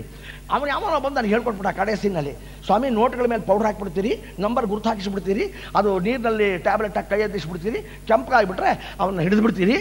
ಅವನು ಯಾವನೋ ಬಂದು ನನಗೆ ಹೇಳ್ಕೊಟ್ಬಿಟ್ಟ ಕಡೆ ಸೀನಲ್ಲಿ ಸ್ವಾಮಿ, ನೋಟ್ಗಳ ಮೇಲೆ ಪೌಡರ್ ಹಾಕ್ಬಿಡ್ತೀರಿ, ನಂಬರ್ ಗುರುತು ಹಾಕಿಸ್ಬಿಡ್ತೀರಿ ಅದು ನೀರಿನಲ್ಲಿ ಟ್ಯಾಬ್ಲೆಟ್ ಹಾಕಿ ಕೈ ಎದ್ದಿಸ್ಬಿಡ್ತೀರಿ ಕೆಂಪಗಾಗ್ಬಿಟ್ರೆ ಅವನ್ನ ಹಿಡಿದು ಬಿಡ್ತೀರಿ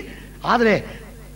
ಆದರೆ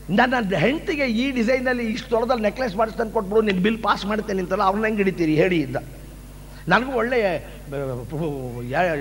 ನನ್ನ ಹೆಂಡತಿಗೆ ಈ ಡಿಸೈನಲ್ಲಿ ಇಷ್ಟು ದೊಡ್ಡದಲ್ಲಿ ನೆಕ್ಲೆಸ್ ಮಾಡಿಸ್ತಾನೆ ಕೊಟ್ಬಿಡು ನಿನ್ನ ಬಿಲ್ ಪಾಸ್ ಮಾಡ್ತೇನೆ ಅಂತಲ್ಲ, ಅವ್ರನ್ನ ಹೆಂಗೆ ಹಿಡಿತೀರಿ, ಹೇಳಿ ಇದ್ದ ನನಗೂ ಎ-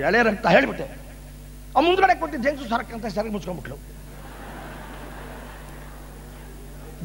ಎಳೆ ರಕ್ತ ಹೇಳಿಬಿಟ್ಟೆ. ಮುಂದ್ಗಡೆ ಕೊಟ್ಟಿದ್ದ ಜಂಕ್ಸು ಸರಕ್ಕಂತ ಸರಕು ಮುಚ್ಕೊಂಡ್ಬಿಟ್ಲು.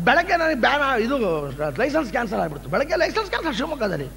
ಬೆಳಗ್ಗೆ ನನಗೆ ಬ್ಯಾನ್, ಇದು, ಲೈಸೆನ್ಸ್ ಕ್ಯಾನ್ಸಲ್ ಆಗಿಬಿಡ್ತು. ಬೆಳಗ್ಗೆ ಲೈಸೆನ್ಸ್ ಕ್ಯಾನ್ಸಲ್ ಶಿವಮೊಗ್ಗದಲ್ಲಿ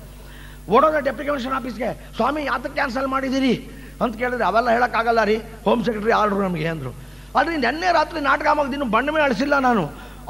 ಓಡೋದ ಡೆಪ್ಟಿ ಕಮಿಷನರ್ ಆಫೀಸ್ಗೆ, ಸ್ವಾಮಿ ಯಾತಕ್ಕೆ ಕ್ಯಾನ್ಸಲ್ ಮಾಡಿದ್ದೀರಿ? ಅಂತ ಕೇಳಿದ್ರೆ, ಅವೆಲ್ಲ ಹೇಳೋಕ್ಕಾಗಲ್ಲ ರೀ, ಹೋಮ್ ಸೆಕ್ರೆಟರಿ ಆರ್ಡ್ರು ನಮಗೆ, ಅಂದರು. ಆದರೆ ನಿನ್ನೆ ರಾತ್ರಿ ನಾಟಕ ಆಗೋದು ಇನ್ನೂ ಬಣ್ಣ ಅಳಿಸಿಲ್ಲ ನಾನು.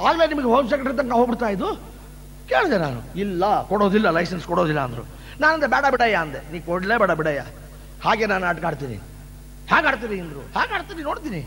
ಆಗಲೇ ನಿಮಗೆ ಹೋಮ್ ಸೆಕ್ರೆಟರಿ ತನಕ ಹೋಗ್ಬಿಡ್ತಾ ಇದ್ದು, ಕೇಳಿದೆ ನಾನು. ಇಲ್ಲ, ಕೊಡೋದಿಲ್ಲ, ಲೈಸೆನ್ಸ್ ಕೊಡೋದಿಲ್ಲ, ಅಂದರು. ನಾನಂದೆ, ಬೇಡ ಬಿಡಯ್ಯ, ಅಂದೆ. ನೀ ಕೊಡಲೇ ಬೇಡ ಬಿಡಯ್ಯ. ಹಾಗೆ ನಾನು ಆಡ್ತೀನಿ. ಹೇಗೆ ಆಡ್ತೀನಿ ಅಂದರು. ಹೇಗೆ ಆಡ್ತೀರಿ ನೋಡ್ತೀನಿ.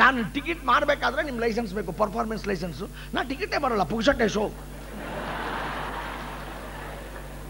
ನಾನು ಟಿಕೆಟ್ ಮಾಡಬೇಕಾದ್ರೆ ನಿಮ್ಮ ಲೈಸೆನ್ಸ್ ಬೇಕು ಪರ್ಫಾರ್ಮೆನ್ಸ್ ಲೈಸೆನ್ಸು. ನಾನು ಟಿಕೆಟೇ ಬರೋಲ್ಲ, ಪುಗ್ಸಟ್ಟೆ ಶೋ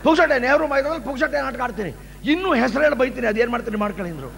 ಪುಗ್ಸಟ್ಟೆ, ನೆಹರು ಮೈದಾನದಲ್ಲಿ ಪುಕ್ಷಟ್ಟೆ ನಾಟಕ ಆಡ್ತೀನಿ. ಇನ್ನೂ ಹೆಸರು ಹೇಳಿ ಬೈತೀನಿ ಅದೇನು ಮಾಡ್ತೀನಿ ಮಾಡ್ಕೊಳ್ಳಿ ಅಂದರು.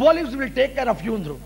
Police will take care of you ಅಂದರು.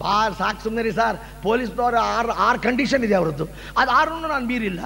ಬಾ, ಸಾಕು ಸುಮ್ಮನೆ ರೀ ಸರ್. ಪೊಲೀಸ್ನವರು ಆರು ಆರು ಕಂಡೀಷನ್ ಇದೆ ಅವರದ್ದು. ಅದು ಆರನ್ನು ನಾನು ಮೀರಿಲ್ಲ.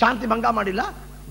ಶಾಂತಿ ಭಂಗ ಮಾಡಿಲ್ಲ.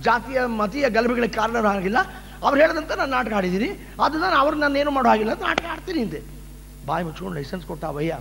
ಜಾತಿಯ, ಮತೀಯ ಗಲಭೆಗಳಿಗೆ ಕಾರಣ ಆಗಿಲ್ಲ ಅವ್ರು ಹೇಳಿದಂತ ನಾನು ನಾಟಕ ಆಡಿದ್ದೀನಿ. ಅದು ನಾನು ಅವ್ರು, ನಾನು ಏನು ಮಾಡೋ ಹಾಗಿಲ್ಲ ನಾಟಕ ಆಡ್ತೀನಿ ಹಿಂದೆ ಬಾಯಿ ಮುಚ್ಕೊಂಡು ಲೈಸೆನ್ಸ್ ಕೊಟ್ಟ ಅವಯ್ಯ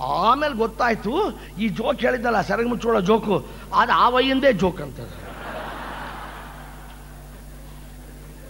ಆಮೇಲೆ ಗೊತ್ತಾಯ್ತು, ಈ ಜೋಕ್ ಹೇಳಿದ್ದಲ್ಲ, ಸರಗ ಮುಚ್ಚೋಳ ಜೋಕು ಅದು ಆ ವಯ್ಯಂದೇ ಜೋಕ್ ಅಂತ.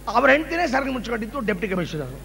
ಅವ್ರ ಹೆಂಡ್ತಿನೇ ಸೆರಗು ಮುಚ್ಕೊಂಡಿತ್ತು ಡೆಪ್ಟಿ ಕಮಿಷನರ್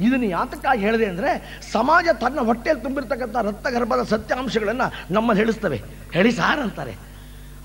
ಇದನ್ನು ಯಾತಕ್ಕಾಗಿ ಹೇಳಿದೆ ಅಂದರೆ, ಸಮಾಜ ತನ್ನ ಹೊಟ್ಟೆಯಲ್ಲಿ ತುಂಬಿರ್ತಕ್ಕಂಥ ರಕ್ತಗರ್ಭದ ಸತ್ಯಾಂಶಗಳನ್ನು ನಮ್ಮಲ್ಲಿ ಹೇಳಿಸ್ತವೆ. ಹೇಳಿ ಸಾರ್ ಅಂತಾರೆ.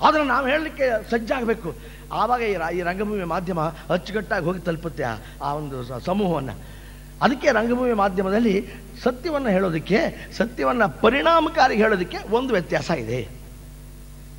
ಆದರೆ ನಾವು ಹೇಳಲಿಕ್ಕೆ ಸಜ್ಜಾಗಬೇಕು ಆವಾಗ ಈ ರಂಗಭೂಮಿ ಮಾಧ್ಯಮ ಅಚ್ಚುಕಟ್ಟಾಗಿ ಹೋಗಿ ತಲುಪುತ್ತೆ ಆ- ಒಂದು ಸಮೂಹವನ್ನು. ಅದಕ್ಕೆ ರಂಗಭೂಮಿ ಮಾಧ್ಯಮದಲ್ಲಿ ಸತ್ಯವನ್ನು ಹೇಳೋದಕ್ಕೆ, ಸತ್ಯವನ್ನು ಪರಿಣಾಮಕಾರಿ ಹೇಳೋದಕ್ಕೆ ಒಂದು ವ್ಯತ್ಯಾಸ ಇದೆ.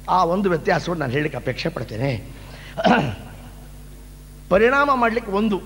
ಆ ಒಂದು ವ್ಯತ್ಯಾಸವನ್ನು ನಾನು ಹೇಳಲಿಕ್ಕೆ ಅಪೇಕ್ಷೆ ಪಡ್ತೇನೆ. ಪರಿಣಾಮ ಮಾಡಲಿಕ್ಕೆ ಒಂದು.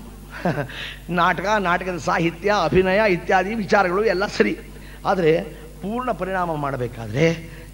ನಾಟಕ, ನಾಟಕದ ಸಾಹಿತ್ಯ, ಅಭಿನಯ ಇತ್ಯಾದಿ ವಿಚಾರಗಳು ಎಲ್ಲ ಸರಿ. ಆದರೆ ಪೂರ್ಣ ಪರಿಣಾಮ ಮಾಡಬೇಕಾದ್ರೆ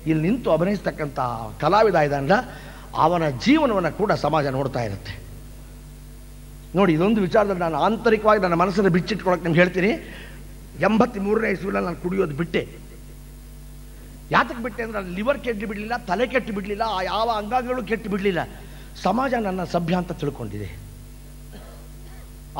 ಇಲ್ಲಿ ನಿಂತು ಅಭಿನಯಿಸ್ತಕ್ಕಂಥ ಕಲಾವಿದ ಇದ್ದಾನಲ್ಲ, ಅವನ ಜೀವನವನ್ನು ಕೂಡ ಸಮಾಜ ನೋಡ್ತಾ ಇರುತ್ತೆ. ನೋಡಿ, ಇದೊಂದು ವಿಚಾರದಲ್ಲಿ ನಾನು ಆಂತರಿಕವಾಗಿ ನನ್ನ ಮನಸ್ಸನ್ನು ಬಿಚ್ಚಿಟ್ಕೊಳಕ್ಕೆ ನಿಮ್ಗೆ ಹೇಳ್ತೀನಿ. ಎಂಬತ್ತಿ ಮೂರನೇ ಇಸ್ವಿನಲ್ಲಿ ನಾನು ಕುಡಿಯೋದು ಬಿಟ್ಟೆ. ಯಾತಕ್ಕೆ ಬಿಟ್ಟೆ ಅಂದ್ರೆ ನಾನು ಲಿವರ್ ಕೆಟ್ಟು ಬಿಡಲಿಲ್ಲ, ತಲೆ ಕೆಟ್ಟು ಬಿಡಲಿಲ್ಲ, ಆ ಯಾವ ಅಂಗಾಂಗಗಳು ಕೆಟ್ಟು ಬಿಡಲಿಲ್ಲ. ಸಮಾಜ ನನ್ನ ಸಭ್ಯ ಅಂತ ತಿಳ್ಕೊಂಡಿದೆ.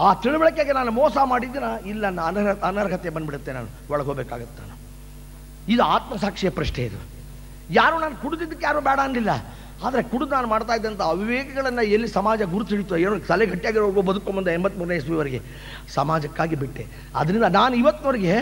ಆ ತಿಳುವಳಿಕೆಗೆ ನಾನು ಮೋಸ ಮಾಡಿದ್ರೆ ಇಲ್ಲ ನನ್ನ ಅನರ್ಹ, ಅನರ್ಹತೆ ಬಂದ್ಬಿಡುತ್ತೆ, ನಾನು ಒಳಗೆ ಹೋಗ್ಬೇಕಾಗತ್ತೆ. ನಾನು ಇದು ಆತ್ಮಸಾಕ್ಷಿಯ ಪ್ರಶ್ನೆ ಇದು. ಯಾರು ನಾನು ಕುಡಿದಿದ್ದಕ್ಕೆ ಯಾರು ಬೇಡ ಅನ್ನಲಿಲ್ಲ ಆದರೆ ಕುಡಿದು ನಾನು ಮಾಡ್ತಾ ಇದ್ದಂಥ ಅವಿವೇಕಗಳನ್ನು ಎಲ್ಲಿ ಸಮಾಜ ಗುರುತು ಹಿಡಿತು ಏನೋ ತಲೆ ಗಟ್ಟಿಯಾಗಿರೋರ್ಗು ಬದುಕೊಂಬಂದ ಎಂಬತ್ಮೂರನೇ ಇಸ್ವಿವರೆಗೆ ಸಮಾಜಕ್ಕಾಗಿ ಬಿಟ್ಟೆ. ಅದರಿಂದ ನಾನು ಇವತ್ತಿನವರೆಗೆ,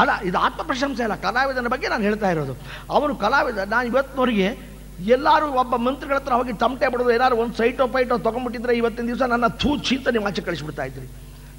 ಅಲ್ಲ, ಇದು ಆತ್ಮ ಪ್ರಶಂಸೆ ಅಲ್ಲ, ಕಲಾವಿದನ ಬಗ್ಗೆ ನಾನು ಹೇಳ್ತಾ ಇರೋದು. ಅವನು ಕಲಾವಿದ, ನಾನು ಇವತ್ತಿನವರೆಗೆ ಎಲ್ಲರೂ ಒಬ್ಬ ಮಂತ್ರಿಗಳ ಹತ್ರ ಹೋಗಿ ತಮಟೆ ಬಿಡೋದು, ಏನಾದ್ರು ಒಂದು ಸೈಟೋ ಪೈಟೋ ತೊಗೊಂಡ್ಬಿಟ್ಟಿದ್ರೆ ಇವತ್ತಿನ ದಿವಸ ನನ್ನ ಥೂ ಚೀತ ನೀವು ಆಚೆ ಕಳಿಸ್ಬಿಡ್ತಾ ಇದ್ರಿ.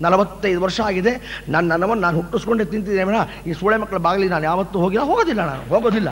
ನಲವತ್ತೈದು ವರ್ಷ ಆಗಿದೆ, ನನ್ನ ನನ್ನವನ್ನು ನಾನು ಹುಟ್ಟಿಸ್ಕೊಂಡೇ ತಿಂತಿದ್ದೇನೆ, ಈ ಸೂಳೆ ಮಕ್ಕಳ ಬಾಗಿಲಿ ನಾನು ಯಾವತ್ತೂ ಹೋಗಿಲ್ಲ, ಹೋಗೋದಿಲ್ಲ ನಾನು, ಹೋಗೋದಿಲ್ಲ.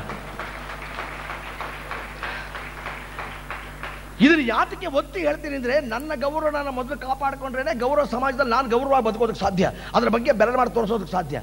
ಇದನ್ನು ಯಾತಕ್ಕೆ ಒತ್ತಿ ಹೇಳ್ತೀನಿ ಅಂದರೆ ನನ್ನ ಗೌರವ ನಾನು ಮೊದಲು ಕಾಪಾಡಿಕೊಂಡ್ರೆ ಗೌರವ ಸಮಾಜದಲ್ಲಿ ನಾನು ಗೌರವವಾಗಿ ಬದುಕೋದಕ್ಕೆ ಸಾಧ್ಯ. ಅದರ ಬಗ್ಗೆ ಬೆರಳು ಮಾಡಿ ತೋರಿಸೋದಕ್ಕೆ ಸಾಧ್ಯ.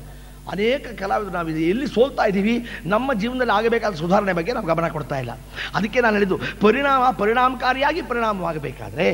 ಅನೇಕ ಕಲಾವಿದರು ನಾವು ಎಲ್ಲಿ ಸೋಲ್ತಾ ಇದ್ದೀವಿ, ನಮ್ಮ ಜೀವನದಲ್ಲಿ ಆಗಬೇಕಾದ ಸುಧಾರಣೆ ಬಗ್ಗೆ ನಾವು ಗಮನ ಕೊಡ್ತಾ ಇಲ್ಲ. ಅದಕ್ಕೆ ನಾನು ಹೇಳಿದ್ದು, ಪರಿಣಾಮ ಪರಿಣಾಮಕಾರಿಯಾಗಿ ಪರಿಣಾಮವಾಗಬೇಕಾದ್ರೆ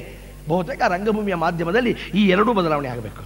ಬಹುತೇಕ ರಂಗಭೂಮಿಯ ಮಾಧ್ಯಮದಲ್ಲಿ ಈ ಎರಡೂ ಬದಲಾವಣೆ ಆಗಬೇಕು.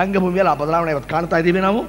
ರಂಗಭೂಮಿಯಲ್ಲಿ ಆ ಬದಲಾವಣೆ ಇವತ್ತು ಕಾಣ್ತಾ ಇದ್ದೀವಿ ನಾವು.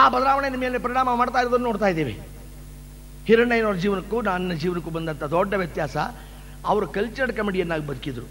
ಆ ಬದಲಾವಣೆ ಮೇಲೆ ಪರಿಣಾಮ ಮಾಡ್ತಾ ಇರೋದನ್ನು ನೋಡ್ತಾ ಇದ್ದೀವಿ. ಹಿರಣ್ಣಯ್ಯನವ್ರ ಜೀವನಕ್ಕೂ ನನ್ನ ಜೀವನಕ್ಕೂ ಬಂದಂಥ ದೊಡ್ಡ ವ್ಯತ್ಯಾಸ ಅವರು ಕಲ್ಚರ್ಡ್ ಕಮಿಡಿಯನ್ನಾಗಿ ಬದುಕಿದ್ರು.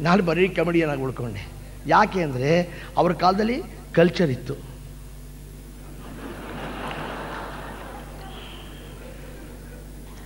ನಾನು ಬರೀ ಕಮಿಡಿಯನ್ನಾಗಿ ಉಳ್ಕೊಂಡೆ. ಯಾಕೆ ಅಂದರೆ ಅವ್ರ ಕಾಲದಲ್ಲಿ ಕಲ್ಚರ್ ಇತ್ತು.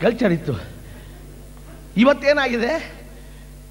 ಕಲ್ಚರ್ ಇತ್ತು. ಇವತ್ತೇನಾಗಿದೆ?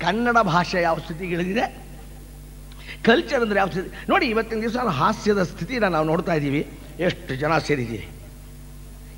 ಕನ್ನಡ ಭಾಷೆ ಯಾವ ಸ್ಥಿತಿಗಿಳಿದಿದೆ? ಕಲ್ಚರ್ ಅಂದರೆ ಯಾವ ಸ್ಥಿತಿ? ನೋಡಿ, ಇವತ್ತಿನ ದಿವಸ ಹಾಸ್ಯದ ಸ್ಥಿತಿನ ನಾವು ನೋಡ್ತಾ ಇದ್ದೀವಿ. ಎಷ್ಟು ಜನ ಸೇರಿದ್ದೀವಿ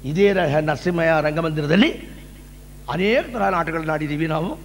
ಇದೇ ನರಸಿಂಹಯ್ಯ ರಂಗಮಂದಿರದಲ್ಲಿ ಅನೇಕ ತರಹ ನಾಟಕಗಳನ್ನ ಆಡಿದ್ದೀವಿ ನಾವು.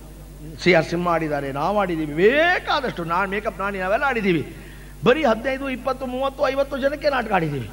ಸಿ ಆರ್ ಸಿಂಹ ಆಡಿದ್ದಾರೆ ನಾವು ಆಡಿದ್ದೀವಿ, ಬೇಕಾದಷ್ಟು ನಾನು, ಮೇಕಪ್ ನಾನು ನಾವೆಲ್ಲ ಆಡಿದ್ದೀವಿ. ಬರೀ ಹದಿನೈದು, ಇಪ್ಪತ್ತು, ಮೂವತ್ತು, ಐವತ್ತು ಜನಕ್ಕೆ ನಾಟಕ ಆಡಿದ್ದೀವಿ.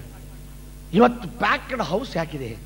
ಇವತ್ತು ಪ್ಯಾಕ್ಡ್ ಹೌಸ್ ಯಾಕಿದೆ?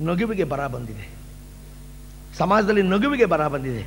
ನಗುವಿಗೆ ಬರ ಬಂದಿದೆ. ಸಮಾಜದಲ್ಲಿ ನಗುವಿಗೆ ಬರ ಬಂದಿದೆ.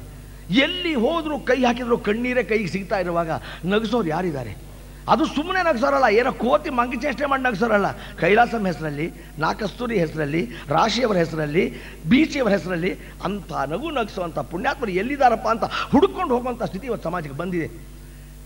ಎಲ್ಲಿ ಹೋದರೂ ಕೈ ಹಾಕಿದ್ರು ಕಣ್ಣೀರೇ ಕೈಗೆ ಸಿಗ್ತಾ ಇರುವಾಗ ನಗಿಸೋರು ಯಾರಿದ್ದಾರೆ? ಅದು ಸುಮ್ಮನೆ ನಗಿಸೋರಲ್ಲ, ಏನೋ ಕೋತಿ ಮಂಗಿ ಚೇಷ್ಟೆ ಮಾಡಿ ನಗಿಸೋರಲ್ಲ. ಕೈಲಾಸಂ ಹೆಸರಲ್ಲಿ, ನಾಕಸ್ತೂರಿ ಹೆಸರಲ್ಲಿ, ರಾಶಿಯವರ ಹೆಸರಲ್ಲಿ, ಬೀಚಿಯವರ ಹೆಸರಲ್ಲಿ ಅಂಥ ನಗು ನಗಿಸುವಂಥ ಪುಣ್ಯಾತ್ಮರು ಎಲ್ಲಿದ್ದಾರಪ್ಪ ಅಂತ ಹುಡುಕೊಂಡು ಹೋಗುವಂಥ ಸ್ಥಿತಿ ಇವತ್ತು ಸಮಾಜಕ್ಕೆ ಬಂದಿದೆ.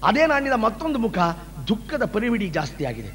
ಅದೇ ನಾಣ್ಯದ ಮತ್ತೊಂದು ಮುಖ, ದುಃಖದ ಪರಿವಿಡಿ ಜಾಸ್ತಿ ಆಗಿದೆ.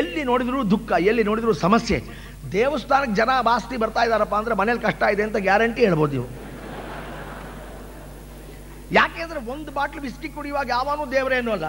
ಎಲ್ಲಿ ನೋಡಿದರೂ ದುಃಖ, ಎಲ್ಲಿ ನೋಡಿದರೂ ಸಮಸ್ಯೆ. ದೇವಸ್ಥಾನಕ್ಕೆ ಜನ ಬಾಸ್ತಿ ಬರ್ತಾ ಇದ್ದಾರಪ್ಪ ಅಂದ್ರೆ ಮನೇಲಿ ಕಷ್ಟ ಇದೆ ಅಂತ ಗ್ಯಾರಂಟಿ ಹೇಳ್ಬೋದು ನೀವು ಯಾಕೆಂದರೆ ಒಂದು ಬಾಟ್ಲು ಬಿಸ್ಕಿ ಕುಡಿಯುವಾಗ ಯಾವನೂ ದೇವರೇನೂ ಅಲ್ಲ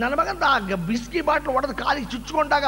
ನನ್ನ ಮಗಂತ ಬಿಸ್ಕಿ ಬಾಟ್ಲು ಒಡೆದು ಕಾಲಿಗೆ ಚುಚ್ಚಿಕೊಂಡಾಗ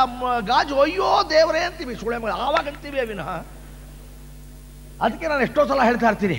ಗಾಜು, ಅಯ್ಯೋ ದೇವರೇ ಅಂತೀವಿ ಸುಳೆ ಮಗ ಆವಾಗ ಅಂತೀವಿ ಅವಿನ. ಅದಕ್ಕೆ ನಾನು ಎಷ್ಟೋ ಸಲ ಹೇಳ್ತಾ ಇರ್ತೀನಿ,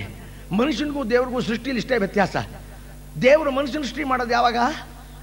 ಮನುಷ್ಯನಿಗೂ ದೇವ್ರಿಗೂ ಸೃಷ್ಟಿಲಿ ಇಷ್ಟೇ ವ್ಯತ್ಯಾಸ. ದೇವರು ಮನುಷ್ಯನ ಸೃಷ್ಟಿ ಮಾಡೋದು ಯಾವಾಗ?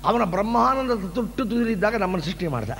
ಅವನ ಬ್ರಹ್ಮಾನಂದದ ತುಟ್ಟು ತುದಿರಿದ್ದಾಗ ನಮ್ಮನ್ನು ಸೃಷ್ಟಿ ಮಾಡ್ದ.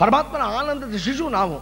ಪರಮಾತ್ಮನ ಆನಂದದ ಶಿಶು ನಾವು.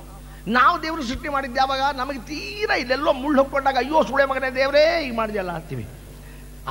ನಾವು ದೇವರು ಸೃಷ್ಟಿ ಮಾಡಿದ್ದು ಯಾವಾಗ? ನಮಗೆ ತೀರಾ ಇಲ್ಲೆಲ್ಲೋ ಮುಳ್ಳು ಹೊಕ್ಕೊಂಡಾಗ, ಅಯ್ಯೋ ಸುಳೆ ಮಗನೇ ದೇವರೇ ಈಗ ಮಾಡಿದೆಯಲ್ಲ ಅಂತೀವಿ.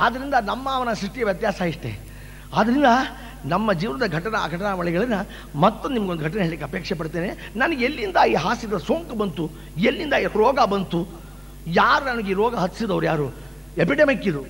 ಆದ್ದರಿಂದ ನಮ್ಮ ಅವನ ಸೃಷ್ಟಿಯ ವ್ಯತ್ಯಾಸ ಇಷ್ಟೇ. ಆದ್ದರಿಂದ ನಮ್ಮ ಜೀವನದ ಘಟನಾ ಘಟನಾವಳಿಗಳನ್ನು ಮತ್ತೊಂದು ನಿಮ್ಗೊಂದು ಘಟನೆ ಹೇಳಲಿಕ್ಕೆ ಅಪೇಕ್ಷೆ ಪಡ್ತೇನೆ. ನನಗೆ ಎಲ್ಲಿಂದ ಈ ಹಾಸಿದ ಸೋಂಕು ಬಂತು? ಎಲ್ಲಿಂದ ಈ ರೋಗ ಬಂತು? ಯಾರು ನನಗೆ ಈ ರೋಗ ಹತ್ತಿಸಿದವ್ರು ಯಾರು? ಎಪಿಡೆಮಿಕ್ ಇದು.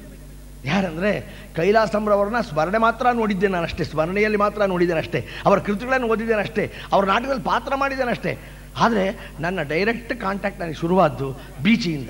ಯಾರಂದರೆ ಕೈಲಾಸಂಬ್ರವರನ್ನ ಸ್ಮರಣೆ ಮಾತ್ರ ನೋಡಿದ್ದೆ ನಾನು ಅಷ್ಟೇ ಸ್ಮರಣೆಯಲ್ಲಿ ಮಾತ್ರ ನೋಡಿದ್ದೇನೆ ಅಷ್ಟೇ. ಅವರ ಕೃತಿಗಳನ್ನು ಓದಿದ್ದೇನೆ ಅಷ್ಟೇ. ಅವ್ರ ನಾಟಕದಲ್ಲಿ ಪಾತ್ರ ಮಾಡಿದ್ದೇನೆ ಅಷ್ಟೇ. ಆದರೆ ನನ್ನ ಡೈರೆಕ್ಟ್ ಕಾಂಟ್ಯಾಕ್ಟ್ ನನಗೆ ಶುರುವಾದ್ದು ಬೀಚಿಯಿಂದ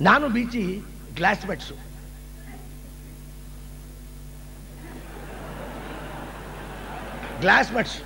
ನಾನು ಬೀಚಿ ಗ್ಲಾಸ್ ಗ್ಲಾಸ್ ಮಟ್ಸ್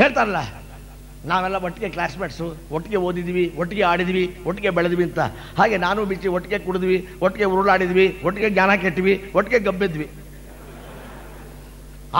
ಹೇಳ್ತಾರಲ್ಲ, ನಾವೆಲ್ಲ ಒಟ್ಟಿಗೆ ಕ್ಲಾಸ್ಮೇಟ್ಸು ಒಟ್ಟಿಗೆ ಓದಿದ್ವಿ, ಒಟ್ಟಿಗೆ ಆಡಿದ್ವಿ, ಒಟ್ಟಿಗೆ ಬೆಳೆದ್ವಿ ಅಂತ. ಹಾಗೆ ನಾನು ಬಿಚ್ಚಿ ಒಟ್ಟಿಗೆ ಕುಡಿದ್ವಿ, ಒಟ್ಟಿಗೆ ಉರುಳಾಡಿದ್ವಿ, ಒಟ್ಟಿಗೆ ಜ್ಞಾನ ಕೆಟ್ಟಿವಿ ಒಟ್ಟಿಗೆ ಗಬ್ಬೆದ್ವಿ.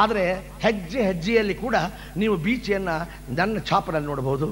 ಆದರೆ ಹೆಜ್ಜೆ ಹೆಜ್ಜೆಯಲ್ಲಿ ಕೂಡ ನೀವು ಬೀಚಿಯನ್ನು ನನ್ನ ಛಾಪನಲ್ಲಿ ನೋಡಬಹುದು.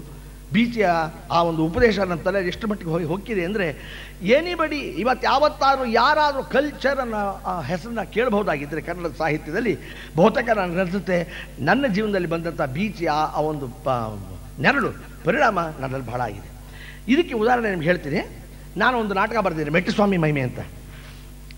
ಬೀಚಿಯ ಆ ಒಂದು ಉಪದೇಶ ನನ್ನ ತಲೆ ಎಷ್ಟು ಮಟ್ಟಿಗೆ ಹೋಗಿ ಹೋಗ್ತಿದೆ ಅಂದರೆ, ಏನಿಬಡಿ ಇವತ್ತು ಯಾವತ್ತಾದರೂ ಯಾರಾದರೂ ಕಲ್ಚರನ್ನು ಆ, ಹೆಸರನ್ನ ಕೇಳಬಹುದಾಗಿದ್ದರೆ ಕನ್ನಡ ಸಾಹಿತ್ಯದಲ್ಲಿ ಬಹುತೇಕ ನಾನು ಅನಿಸುತ್ತೆ ನನ್ನ ಜೀವನದಲ್ಲಿ ಬಂದಂಥ ಬೀಚಿಯ ಆ ಒಂದು ನೆರಳು, ಪರಿಣಾಮ ನನ್ನಲ್ಲಿ ಬಹಳ ಆಗಿದೆ. ಇದಕ್ಕೆ ಉದಾಹರಣೆ ನಿಮ್ಗೆ ಹೇಳ್ತೀನಿ. ನಾನು ಒಂದು ನಾಟಕ ಬರೆದಿದ್ದೀನಿ, ಮೆಟ್ಟಸ್ವಾಮಿ ಮಹಿಮೆ ಅಂತ.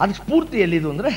ಅದು ಸ್ಫೂರ್ತಿ ಎಲ್ಲಿದು ಅಂದರೆ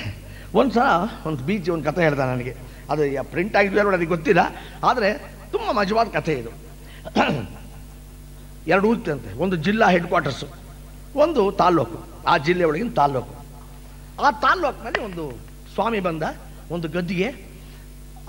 ಒಂದು ಸಲ ಒಂದು ಬೀಚ್ ಒಂದು ಕಥೆ ಹೇಳ್ದ ನನಗೆ. ಅದು ಪ್ರಿಂಟ್ ಆಗಿದೆಯೋ ನನಗೆ ಗೊತ್ತಿಲ್ಲ. ಆದರೆ ತುಂಬ ಮಜವಾದ ಕಥೆ ಇದು. ಎರಡು ಊರ್ತಂತೆ ಒಂದು ಜಿಲ್ಲಾ ಹೆಡ್ ಕ್ವಾರ್ಟರ್ಸು ಒಂದು ತಾಲ್ಲೂಕು. ಆ ಜಿಲ್ಲೆ ಒಳಗಿನ ತಾಲ್ಲೂಕು. ಆ ತಾಲ್ಲೂಕಿನಲ್ಲಿ ಒಂದು ಸ್ವಾಮಿ ಬಂದ, ಒಂದು ಗದ್ದಿಗೆ.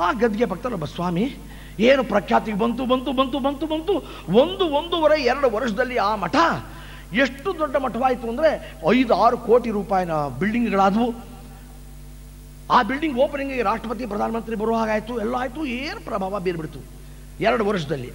ಆ ಗದ್ದಿಗೆ ಪಕ್ಕದಲ್ಲಿ ಒಬ್ಬ ಸ್ವಾಮಿ. ಏನು ಪ್ರಖ್ಯಾತಿಗೆ ಬಂತು ಬಂತು ಬಂತು ಬಂತು ಬಂತು. ಒಂದು, ಒಂದೂವರೆ, ಎರಡು ವರ್ಷದಲ್ಲಿ ಆ ಮಠ ಎಷ್ಟು ದೊಡ್ಡ ಮಠವಾಯಿತು ಅಂದರೆ ಐದು, ಆರು ಕೋಟಿ ರೂಪಾಯಿನ ಬಿಲ್ಡಿಂಗ್ಗಳಾದವು. ಆ ಬಿಲ್ಡಿಂಗ್ ಓಪನಿಂಗಿಗೆ ರಾಷ್ಟ್ರಪತಿ, ಪ್ರಧಾನಮಂತ್ರಿ ಬರುವ ಹಾಗಾಯಿತು ಎಲ್ಲ ಆಯಿತು. ಏನು ಪ್ರಭಾವ ಬೀರ್ಬಿಡ್ತು. ಎರಡು ವರ್ಷದಲ್ಲಿ.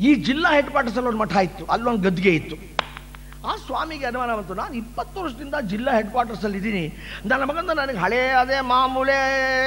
ಈ ಜಿಲ್ಲಾ ಹೆಡ್ ಕ್ವಾರ್ಟರ್ಸ್ ಅಲ್ಲಿ ಒಂದು ಮಠ ಇತ್ತು. ಅಲ್ಲೊಂದು ಗದ್ದಿಗೆ ಇತ್ತು. ಆ ಸ್ವಾಮಿಗೆ ಅನುಮಾನ ಬಂತು. ನಾನು ಇಪ್ಪತ್ತು ವರ್ಷದಿಂದ ಜಿಲ್ಲಾ ಹೆಡ್ ಕ್ವಾರ್ಟರ್ಸಲ್ಲಿ ಇದ್ದೀನಿ. ನನ್ನ ಮಗಂದ ನನಗೆ ಹಳೇ ಅದೇ ಮಾಮೂಲೆ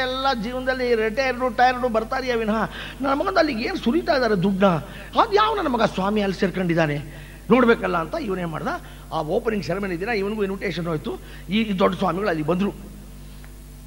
ಎಲ್ಲ ಜೀವನದಲ್ಲಿ ರಿಟೈರ್ಡು ಟೈರ್ಡು ಬರ್ತಾರಿಯ ವಿನಃ? ನನ್ನ ಮಗಂದ ಅಲ್ಲಿಗೆ ಏನು ಸುರಿತಾ ಇದ್ದಾರೆ ದುಡ್ಡ ಅದು ಯಾವ ನನ್ನ ಮಗ ಸ್ವಾಮಿ ಅಲ್ಲಿ ಸೇರ್ಕೊಂಡಿದ್ದಾನೆ? ನೋಡಬೇಕಲ್ಲ ಅಂತ ಇವನೇ ಮಾಡ್ದ? ಆ ಓಪನಿಂಗ್ ಸೆರೆಮನಿ ದಿನ ಇವನಿಗೂ ಇನ್ವಿಟೇಷನ್ ಹೋಯಿತು. ಈ ದೊಡ್ಡ ಸ್ವಾಮಿಗಳು ಅಲ್ಲಿ ಬಂದರು.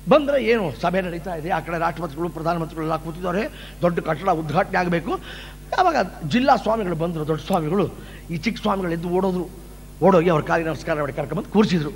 ಬಂದರೆ ಏನು ಸಭೆ ನಡೀತಾ ಇದೆ. ಆ ಕಡೆ ರಾಷ್ಟ್ರಪತಿಗಳು ಪ್ರಧಾನಮಂತ್ರಿಗಳೆಲ್ಲ ಕೂತಿದ್ದಾರೆ. ದೊಡ್ಡ ಕಟ್ಟಡ ಉದ್ಘಾಟನೆ ಆಗಬೇಕು. ಆವಾಗ ಜಿಲ್ಲಾ ಸ್ವಾಮಿಗಳು ಬಂದರು, ದೊಡ್ಡ ಸ್ವಾಮಿಗಳು, ಈ ಚಿಕ್ಕ ಸ್ವಾಮಿಗಳು ಎದ್ದು ಓಡೋದ್ರು. ಓಡೋಗಿ ಅವ್ರ ಕಾಲಿಗೆ ನಮಸ್ಕಾರ ಮಾಡಿ ಕರ್ಕೊಂಬಂದು ಕೂರಿಸಿದ್ರು.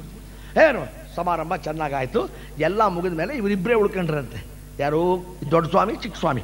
ಏನು? ಸಮಾರಂಭ ಚೆನ್ನಾಗಾಯಿತು. ಎಲ್ಲ ಮುಗಿದ ಮೇಲೆ ಇವರಿಬ್ಬರೇ ಉಳ್ಕೊಂಡ್ರಂತೆ. ಯಾರು? ದೊಡ್ಡ ಸ್ವಾಮಿ, ಚಿಕ್ಕ ಸ್ವಾಮಿ.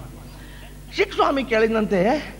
ಚಿಕ್ಕ ಸ್ವಾಮಿ ಕೇಳಿದಂತೆ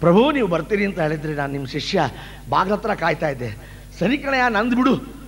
ಪ್ರಭು, ನೀವು ಬರ್ತೀರಿ ಅಂತ ಹೇಳಿದ್ರಿ. ನಾನು ನಿಮ್ಮ ಶಿಷ್ಯ. ಬಾಗ್ಲ ಹತ್ರ ಕಾಯ್ತಾ ಇದ್ದೆ. ಸರಿ ಕಣಯ್ಯ, ನಂದು ಬಿಡು.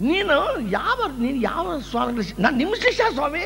ನೀನು ಯಾವ ನೀನು ಯಾವ ಸ್ವಾಮಿ ನಾನು ನಿಮ್ಮ ಶಿಷ್ಯ ಸ್ವಾಮಿ.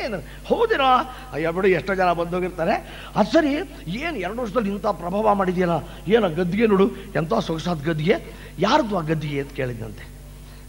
ಹೌದೇನೋ ಅಯ್ಯ, ಬಿಡು, ಎಷ್ಟೋ ಜನ ಬಂದೋಗಿರ್ತಾರೆ. ಅದು ಸರಿ, ಏನು ಎರಡು ವರ್ಷದಲ್ಲಿ ಇಂಥ ಪ್ರಭಾವ ಮಾಡಿದೆಯಲ್ಲ? ಏನೋ ಗದ್ದಿಗೆ ನೋಡು, ಎಂಥ ಸೊಗಸಾದ ಗದ್ದಿಗೆ? ಯಾರ್ದು ಆ ಗದ್ದಿಗೆ ಅಂತ ಕೇಳಿದಂತೆ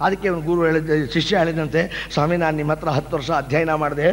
ಅದಕ್ಕೆ ಅವನು ಗುರು ಹೇಳಿದ ಶಿಷ್ಯ ಹೇಳಿದಂತೆ, ಸ್ವಾಮಿ, ನಾನು ನಿಮ್ಮ ಹತ್ರ ಹತ್ತು ವರ್ಷ ಅಧ್ಯಯನ ಮಾಡಿದೆ.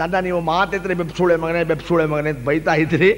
ನನ್ನ ನೀವು ಮಾತಿದ್ರೆ ಬೆಪ್ಸುಳೆ ಮಗನೇ ಬೆಪ್ಸುಳೆ ಮಗನೇ ಅಂತ ಬೈತಾ ಇದ್ದೀರಿ.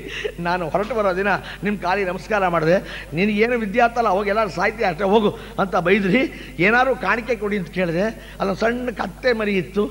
ನಾನು ಹೊರಟು ಬರೋ ದಿನ ನಿಮ್ಮ ಕಾಲಿಗೆ ನಮಸ್ಕಾರ ಮಾಡಿದೆ. ನಿನಗೇನು ವಿದ್ಯೆ ಆತಲ್ಲ, ಅವಾಗ ಎಲ್ಲರೂ ಸಾಹಿತ್ಯ ಅಷ್ಟೇ ಹೋಗು ಅಂತ ಬೈದ್ರಿ. ಏನಾದರೂ ಕಾಣಿಕೆ ಕೊಡಿ ಅಂತ ಕೇಳಿದೆ. ಅಲ್ಲೊಂದು ಸಣ್ಣ ಕತ್ತೆ ಮರಿ ಇತ್ತು.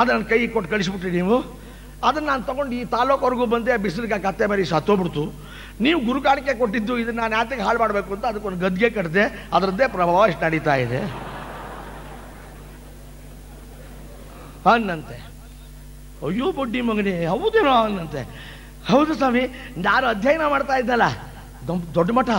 ಅದನ್ನು ಕೈ ಕೊಟ್ಟು ಕಳಿಸ್ಬಿಟ್ರಿ ನೀವು. ಅದನ್ನು ನಾನು ತೊಗೊಂಡು ಈ ತಾಲೂಕವರೆಗೂ ಬಂದೆ ಬಿಸಿಲಿಗೆ ಕತ್ತೆ ಮರಿ ಸತ್ತೋಗ್ಬಿಡ್ತು. ನೀವು ಗುರುಕಾಣಿಕೆ ಕೊಟ್ಟಿದ್ದು, ಇದನ್ನು ನಾನು ಯಾತಕ್ಕೆ ಹಾಳು ಮಾಡಬೇಕು ಅಂತ ಅದಕ್ಕೊಂದು ಗದ್ಗೆ ಕಟ್ಟಿದೆ ಅದರದ್ದೇ ಪ್ರಭಾವ ಇಷ್ಟು ನಡೀತಾ ಇದೆ. ಅನ್ನಂತೆ. ಅಯ್ಯೋ ಬಡ್ಡಿ ಮಗನೇ, ಹೌದೇನೋ ಅನ್ನಂತೆ. ಹೌದು ಸ್ವಾಮಿ ನಾನು ಅಧ್ಯಯನ ಮಾಡ್ತಾ ಇದ್ದಲ್ಲ. ದೊಡ್ಡ- ಮಠ,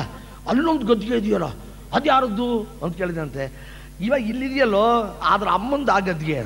ಅಲ್ಲೊಂದು ಗದ್ದಿಗೆ ಇದೆಯಲ್ಲ, ಅದು ಯಾರದ್ದು ಅಂತ ಕೇಳಿದಂತೆ ಇವಾಗ ಇಲ್ಲಿದೆಯಲ್ಲೋ, ಆದ್ರೆ ಅಮ್ಮಂದು ಆ ಗದ್ದಿಗೆ.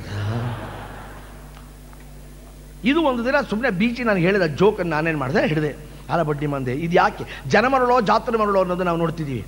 ಇದು ಒಂದು ದಿನ ಸುಮ್ಮನೆ ಬೀಚಿ ನಾನು ಹೇಳಿದ ಜೋಕನ್ನು ನಾನೇನು ಮಾಡಿದೆ? ಹಿಡಿದೆ. ಅಲ್ಲ ಬಡ್ಡಿ ಮಂದೆ ಇದು ಯಾಕೆ ಜನ ಮರಳೋ ಜಾತ್ರೆ ಮರಳೋ ಅನ್ನೋದು ನಾವು ನೋಡ್ತಿದ್ದೀವಿ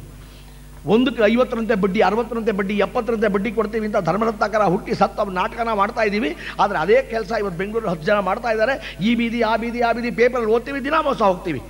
ಒಂದಕ್ಕೆ ಐವತ್ತರಂತೆ ಬಡ್ಡಿ, ಅರವತ್ತರಂತೆ ಬಡ್ಡಿ, ಎಪ್ಪತ್ತರಂತೆ ಬಡ್ಡಿ ಕೊಡ್ತೀವಿ ಅಂತ ಧರ್ಮರತ್ನಾಕರ ಹುಟ್ಟಿ ಸತ್ತ ನಾಟಕನ ಮಾಡ್ತಾ ಇದ್ದೀವಿ ಆದರೆ ಅದೇ ಕೆಲಸ ಇವತ್ತು ಬೆಂಗಳೂರು ಹತ್ತು ಜನ ಮಾಡ್ತಾ ಇದ್ದಾರೆ. ಈ ಬೀದಿ, ಆ ಬೀದಿ ಆ ಬೀದಿ ಪೇಪರಲ್ಲಿ ಓದ್ತೀವಿ, ದಿನ ಮೋಸ ಹೋಗ್ತೀವಿ.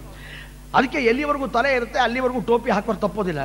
ಅದಕ್ಕೆ ಎಲ್ಲಿವರೆಗೂ ತಲೆ ಇರುತ್ತೆ, ಅಲ್ಲಿವರೆಗೂ ಟೋಪಿ ಹಾಕೋರು ತಪ್ಪೋದಿಲ್ಲ.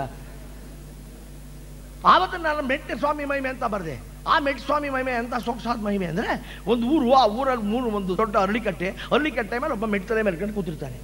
ಆವತ್ತು ನಾನು ಮೆಟ್ಟ ಸ್ವಾಮಿ ಮಹಿಮೆ ಅಂತ ಬರೆದೆ. ಆ ಮೆಟ್ಟಿ ಸ್ವಾಮಿ ಮಹಿಮೆ ಅಂತ ಸೊಗಸಾದ ಮಹಿಮೆ ಅಂದರೆ, ಒಂದು ಊರು, ಆ ಊರಲ್ಲಿ ಮೂರು, ಒಂದು ದೊಡ್ಡ ಅರಳಿಕಟ್ಟೆ. ಅರಳಿಕಟ್ಟೆ ಮೇಲೆ ಒಬ್ಬ ಮೆಟ್ಟಲೆ ಮೇಲೆ ಕಂಡು ಕೂತಿರ್ತಾನೆ.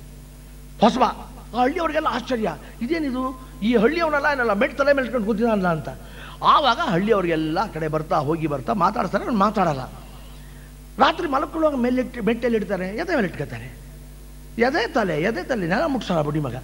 ಹೊಸಬ. ಆ ಹಳ್ಳಿಯವ್ರಿಗೆಲ್ಲ ಆಶ್ಚರ್ಯ. ಇದೇನಿದು? ಈ ಹಳ್ಳಿಯವನಲ್ಲ, ಏನಲ್ಲ ಮೆಟ್ ತಲೆ ಮೇಲೆ ಇಟ್ಕೊಂಡು ಕೂತಿದ್ದಾನಲ್ಲ ಅಂತ. ಆವಾಗ ಹಳ್ಳಿಯವ್ರಿಗೆಲ್ಲ ಕಡೆ ಬರ್ತಾ, ಹೋಗಿ ಬರ್ತಾ ಮಾತಾಡ್ತಾರೆ ಅವ್ನು ಮಾತಾಡಲ್ಲ. ರಾತ್ರಿ ಮಲ್ಕೊಳ್ಳುವಾಗ ಮೇಲೆ ಮೆಟ್ಟಲ್ಲಿ ಇಡ್ತಾರೆ ಎದೆ ಮೇಲೆ ಇಟ್ಕೋತಾರೆ ಎದೆ ತಲೆ ಎದೆ ತಲೆ, ನೆಲ ಮುಟ್ಸಲ್ಲ ಬುಡಿ ಮಗ.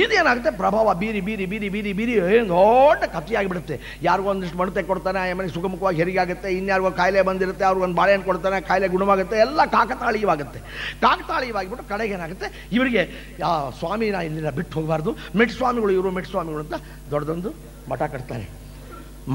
ಇದೇನಾಗುತ್ತೆ? ಪ್ರಭಾವ ಬೀರಿ ಬೀರಿ ಬೀರಿ ಬೀರಿ ಬೀರಿ ಏನು ದೊಡ್ಡ ಕಥೆಯಾಗಿಬಿಡುತ್ತೆ ಯಾರಿಗೋ ಒಂದಿಷ್ಟು ಮಣತೆ ಕೊಡ್ತಾನೆ ಆಮೇಲೆ ಸುಗಮವಾಗಿ ಹೆರಿಗೆ ಆಗುತ್ತೆ ಇನ್ಯಾರಿಗೋ ಕಾಯಿಲೆ ಬಂದಿರುತ್ತೆ ಅವ್ರಿಗೆ ಒಂದು ಬಾಳೆಹಣ್ಣು ಕೊಡ್ತಾನೆ, ಕಾಯಿಲೆ ಗುಣವಾಗುತ್ತೆ, ಎಲ್ಲ ಕಾಕತಾಳೀಯವಾಗುತ್ತೆ. ಕಾಕತಾಳೀಯವಾಗಿಬಿಟ್ಟು ಕಡೆಗೆ ಏನಾಗುತ್ತೆ? ಇವರಿಗೆ, ಆ ಸ್ವಾಮಿನ ಇಲ್ಲಿಂದ ಬಿಟ್ಟು ಹೋಗಬಾರ್ದು. ಮೆಟ್ ಸ್ವಾಮಿಗಳು ಇವರು ಮೆಟ್ ಸ್ವಾಮಿಗಳು ಅಂತ ದೊಡ್ಡದೊಂದು ಮಠ ಕಟ್ತಾರೆ.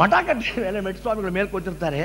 ಮಠ ಕಟ್ಟಿದ ಮೇಲೆ ಮೆಟ್ ಸ್ವಾಮಿಗಳು ಮೇಲೆ ಕೂತಿರ್ತಾರೆ.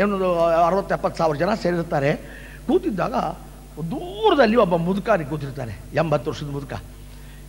ಏನೊಂದು ಅರವತ್ತು, ಎಪ್ಪತ್ತು ಸಾವಿರ ಜನ ಸೇರಿರ್ತಾರೆ. ಕೂತಿದ್ದಾಗ ದೂರದಲ್ಲಿ ಒಬ್ಬ ಮುದುಕಾರಿ ಕೂತಿರ್ತಾನೆ ಎಂಬತ್ತು ವರ್ಷದ ಮುದುಕ.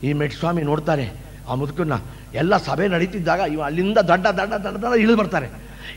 ಈ ಮೆಟ್ ಸ್ವಾಮಿ ನೋಡ್ತಾರೆ, ಆ ಮುದುಕನ್ನ ಎಲ್ಲ ಸಭೆ ನಡೀತಿದ್ದಾಗ ಇವ ಅಲ್ಲಿಂದ ದಡ್ಡ ದಡ್ಡ ದಡ್ಡ ದಡ್ಡ ಇಳಿದು ಬರ್ತಾರೆ.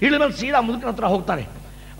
ಇಳಿದ ಸೀದಾ ಮುದುಕನ ಹತ್ರ ಹೋಗ್ತಾರೆ.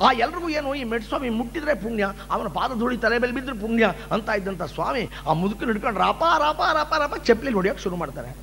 ಆ ಎಲ್ರಿಗೂ ಏನು, ಈ ಮೆಟ್ ಸ್ವಾಮಿ ಮುಟ್ಟಿದ್ರೆ ಪುಣ್ಯ, ಅವನ ಪಾದ ಧೂಳಿ ತಲೆ ಮೇಲೆ ಬಿದ್ದರೆ ಪುಣ್ಯ ಅಂತ ಇದ್ದಂಥ ಸ್ವಾಮಿ ಆ ಮುದುಕನ ಹಿಡ್ಕೊಂಡು ರಾಪ ರಾಪ ರಾಪ ರಾಪ ಚಪ್ಪಲಿ ಹೊಡಿಯೋಕೆ ಶುರು ಮಾಡ್ತಾರೆ.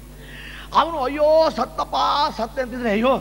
ಅವನು, ಅಯ್ಯೋ, ಸತ್ತಪ್ಪ, ಸತ್ತೆ ಅಂತಿದ್ರೆ, ಅಯ್ಯೋ,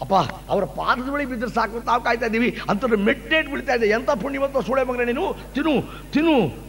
ಅಪ್ಪ, ಅವರ ಪಾದದ ಬಳಿ ಬಿದ್ದರೆ ಸಾಕು ನಾವು ಕಾಯ್ತಾ ಇದ್ದೀವಿ. ಅಂತಂದ್ರೆ ಮೆಟ್ಟೇಟ್ ಬಿಡ್ತಾ ಇದೆ. ಎಂಥ ಪುಣ್ಯವಂತ ಸುಳೆ ಮಗನೇ ನೀನು? ತಿನ್ನು ತಿನ್ನು.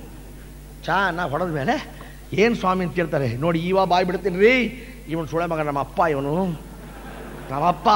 ಚಾ, ನಾ ಹೊಡೆದ ಮೇಲೆ ಏನು ಸ್ವಾಮಿ ಅಂತ ಕೇಳ್ತಾರೆ? ನೋಡಿ ಇವ ಬಾಯ್ ಬಿಡ್ತೀನಿ ರೀ. ಇವನು ಸುಳೆ ಮಗ ನಮ್ಮ ಅಪ್ಪ ಇವನು. ನಮ್ಮಪ್ಪ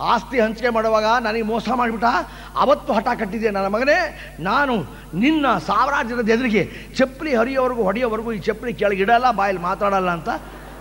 ಆಸ್ತಿ ಹಂಚಿಕೆ ಮಾಡುವಾಗ ನನಗೆ ಮೋಸ ಮಾಡಿಬಿಟ್ಟ. ಅವತ್ತು ಹಠ ಕಟ್ಟಿದ್ದೆ ನನ್ನ ಮಗನೇ? ನಾನು ನಿನ್ನ ಸಾಮ್ರಾಜ್ಯದ ಜನದ ಎದುರಿಗೆ ಚಪ್ಪಲಿ ಹರಿಯೋವರೆಗೂ, ಹೊಡೆಯೋವರೆಗೂ ಈ ಚಪ್ಪಲಿ ಕೆಳಗೆ ಇಡಲ್ಲ, ಬಾಯಲ್ಲಿ ಮಾತಾಡಲ್ಲ ಅಂತ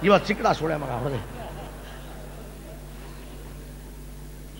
ಇವತ್ತು ಸಿಕ್ಕಡ ಸುಳೆ ಮಗ ಹೊಡೆದೆ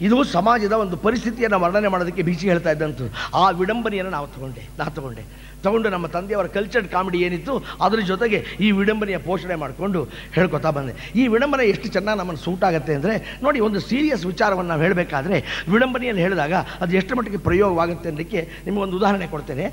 ಇದು ಸಮಾಜದ ಒಂದು ಪರಿಸ್ಥಿತಿಯನ್ನು ವರ್ಣನೆ ಮಾಡೋದಕ್ಕೆ ಬೀಚಿ ಹೇಳ್ತಾ ಇದ್ದಂಥದ್ದು. ಆ ವಿಡಂಬನೆಯನ್ನು ನಾವು ತಗೊಂಡೆ, ನಾ ತಗೊಂಡೆ. ತಗೊಂಡು ನಮ್ಮ ತಂದೆಯವರ ಕಲ್ಚರ್ಡ್ ಕಾಮಿಡಿ ಏನಿತ್ತು, ಅದ್ರ ಜೊತೆಗೆ ಈ ವಿಡಂಬನೆಯ ಪೋಷಣೆ ಮಾಡಿಕೊಂಡು ಹೇಳ್ಕೊತಾ ಬಂದೆ. ಈ ವಿಡಂಬನೆ ಎಷ್ಟು ಚೆನ್ನಾಗಿ ನಮ್ಮನ್ನು ಸೂಟ್ ಆಗುತ್ತೆ ಅಂದರೆ, ನೋಡಿ, ಒಂದು ಸೀರಿಯಸ್ ವಿಚಾರವನ್ನು ನಾವು ಹೇಳಬೇಕಾದ್ರೆ, ವಿಡಂಬನೆಯಲ್ಲಿ ಹೇಳಿದಾಗ ಅದು ಎಷ್ಟು ಮಟ್ಟಿಗೆ ಪ್ರಯೋಗವಾಗುತ್ತೆ ಅನ್ನೋದಕ್ಕೆ ಒಂದು ಉದಾಹರಣೆ ಕೊಡ್ತೇನೆ.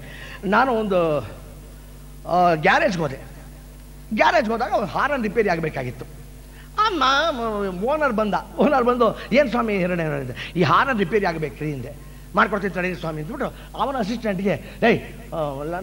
ನಾನು ಒಂದು ಗ್ಯಾರೇಜ್ಗೆ ಹೋದೆ. ಗ್ಯಾರೇಜ್ಗೆ ಹೋದಾಗ ಹಾರನ್ ರಿಪೇರಿ ಆಗಬೇಕಾಗಿತ್ತು. ಅಮ್ಮ ಓನರ್ ಬಂದ. ಓನರ್ ಬಂದು, ಏನು ಸ್ವಾಮಿ ಹೇಳಿದೆ ಈ ಹಾರನ್ ರಿಪೇರಿ ಆಗಬೇಕು ರೀ ಹಿಂದೆ ಮಾಡ್ಕೊಡ್ತೀನಿ ತಡೀರಿ ಸ್ವಾಮಿ ಅಂದ್ಬಿಟ್ಟು ಅವನ ಅಸಿಸ್ಟೆಂಟ್ಗೆ ಏಯ್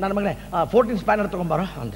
ನನ್ನ ಮಗನೇ ಫೋರ್ಟೀನ್ ಸ್ಪ್ಯಾನರ್ ತೊಗೊಂಬಾರೋ? ಅಂದ.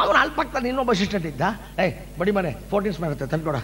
ಅವನು ಅಲ್ಲಿ ಪಕ್ಕದಲ್ಲಿ ಇನ್ನೊಬ್ಬ ಅಸಿಸ್ಟೆಂಟ್ ಇದ್ದ. ಏಯ್, ಬಡಿ ಮನೆ ಫೋರ್ಟೀನ್ ಸ್ಪ್ಯಾನರ್ ತಂದ್ಕೊಡ.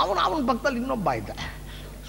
ಅವನು, ಅವನ ಪಕ್ಕದಲ್ಲಿ ಇನ್ನೊಬ್ಬ ಇದ್ದ.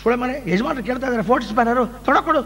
ಸುಳೆ ಮನೆ, ಯಜಮಾನ್ರು ಕೇಳ್ತಾ ಇದ್ದಾರೆ ಫೋರ್ಟೀನ್ ಸ್ಪ್ಯಾನರು ತೊಡಕೊಡು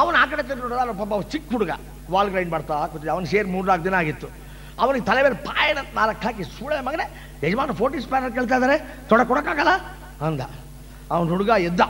ಅವನು ಆ ಕಡೆ ತಂದು ಪಾಪ ಚಿಕ್ಕ ಹುಡುಗ ವಾಲ್ ಗ್ರೈಂಡ್ ಮಾಡ್ತಾ ಕೂತಿದ್ದ. ಅವನು ಸೇರಿ ಮೂರ್ನಾಲ್ಕು ದಿನ ಆಗಿತ್ತು. ಅವನಿಗೆ ತಲೆ ಮೇಲೆ ಪಾಯಣ ನಾಲ್ಕು ಹಾಕಿ, ಸುಳೆ ಮಗನೇ ಯಜಮಾನ ಫೋರ್ಟೀನ್ ಸ್ಪ್ಯಾನರ್ ಕೇಳ್ತಾ ಇದ್ದಾರೆ ತೊಡ ಕೊಡೋಕ್ಕಾಗಲ್ಲ? ಅಂದ. ಅವನ ಹುಡುಗ ಎದ್ದ.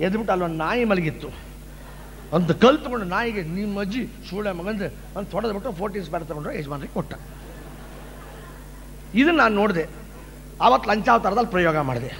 ಎದ್ಬಿಟ್ಟು ಅಲ್ಲೊಂದು ನಾಯಿ ಮಲಗಿತ್ತು. ಅಂತ ಕಲ್ತ್ಕೊಂಡು ನಾಯಿಗೆ, ನಿಮ್ಮ ಅಜ್ಜಿ ಸೂಳೆ ಮಗಂದ್ರೆ ಅಂತ ತೊಡೆದ್ಬಿಟ್ಟು ಫೋರ್ಟೀಸ್ ಸ್ಪ್ಯಾನರ್ ತಗೊಂಡ್ರೆ ಯಜಮಾನ್ರಿಗೆ ಕೊಟ್ಟ. ಇದನ್ನು ನಾನು ನೋಡಿದೆ. ಆವತ್ತು ಲಂಚಾವತಾರದಲ್ಲಿ ಪ್ರಯೋಗ ಮಾಡಿದೆ.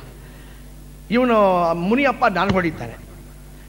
ಇವನು ಮುನಿಯಪ್ಪ ನಾನು ಹೊಡಿತಾನೆ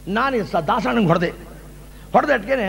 ನಾನು ಸ ದಾಸಣ್ಣಂಗೆ ಹೊಡೆದೆ. ಹೊಡೆದ ಅಟ್ಕೇನೆ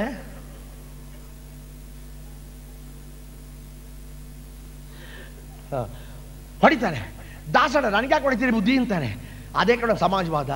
ಹೊಡಿತಾನೆ. ದಾಸಣ್ಣ ನನಗೆ ಯಾಕೆ ಹೊಡಿತೀರಿ ಬುದ್ಧಿ? ಅಂತಾನೆ. ಅದೇ ಕಡೆ ಸಮಾಜವಾದ.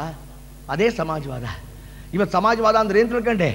ಅದೇ ಸಮಾಜವಾದ. ಇವತ್ತು ಸಮಾಜವಾದ ಅಂದ್ರೆ ಏನು ತಿಳ್ಕೊಂಡೆ?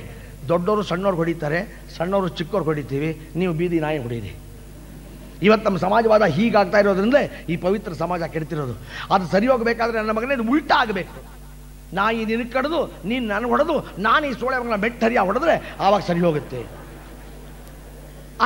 ದೊಡ್ಡವರು ಸಣ್ಣವ್ರು ಹೊಡಿತಾರೆ ಸಣ್ಣವರು ಚಿಕ್ಕವ್ರು ಹೊಡಿತೀವಿ, ನೀವು ಬೀದಿ ನಾಯಿ ಹೊಡೀರಿ. ಇವತ್ತು ನಮ್ಮ ಸಮಾಜವಾದ ಹೀಗಾಗ್ತಾ ಇರೋದ್ರಿಂದ ಈ ಪವಿತ್ರ ಸಮಾಜ ಕೆಡ್ತಿರೋದು. ಅದು ಸರಿ ಹೋಗಬೇಕಾದ್ರೆ ನನ್ನ ಮಗನೇ ಇದು ಉಲ್ಟಾ ಆಗಬೇಕು. ನಾಯಿ ನಿನಗೆ ಕಡಿದು, ನೀನು ನನಗೆ ಹೊಡೆದು, ನಾನು ಈ ಸೋಳೆ ಮಗನ ಮೆಟ್ಟರಿಯ ಹೊಡೆದ್ರೆ ಆವಾಗ ಸರಿ ಹೋಗುತ್ತೆ.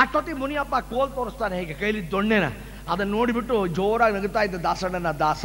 ಅಷ್ಟೊತ್ತಿಗೆ ಮುನಿಯಪ್ಪ ಕೋಲ್ ತೋರಿಸ್ತಾನೆ, ಹೇಗೆ ಕೈಲಿ ದೊಣ್ಣೆನ. ಅದನ್ನು ನೋಡಿಬಿಟ್ಟು ಜೋರಾಗಿ ನಗುತ್ತಾ ಇದ್ದ, ದಾಸಣ್ಣನ ದಾಸ,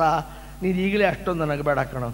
ನೀನು ಈಗಲೇ ಅಷ್ಟೊಂದು ನಗಬೇಡ ಕಣೋ.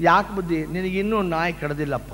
ಯಾಕೆ ಬುದ್ಧಿ? ನಿನಗಿನ್ನೂ ನಾಯಿ ಕಡದಿಲ್ಲಪ್ಪ.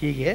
ಹೀಗೆ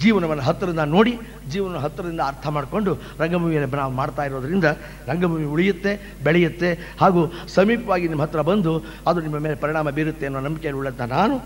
ಜೀವನವನ್ನು ಹತ್ತಿರದಿಂದ ನೋಡಿ ಜೀವನ ಹತ್ತಿರದಿಂದ ಅರ್ಥ ಮಾಡಿಕೊಂಡು ರಂಗಭೂಮಿಯಲ್ಲಿ ನಾವು ಮಾಡ್ತಾ ಇರೋದರಿಂದ ರಂಗಭೂಮಿ ಉಳಿಯುತ್ತೆ, ಬೆಳೆಯುತ್ತೆ, ಹಾಗೂ ಸಮೀಪವಾಗಿ ನಿಮ್ಮ ಹತ್ರ ಬಂದು ಅದು ನಿಮ್ಮ ಮೇಲೆ ಪರಿಣಾಮ ಬೀರುತ್ತೆ ಅನ್ನೋ ನಂಬಿಕೆಯಲ್ಲಿ ಉಳಿದ ನಾನು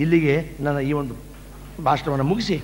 ಇಲ್ಲಿಗೆ ನನ್ನ ಈ ಒಂದು ಭಾಷಣವನ್ನು ಮುಗಿಸಿ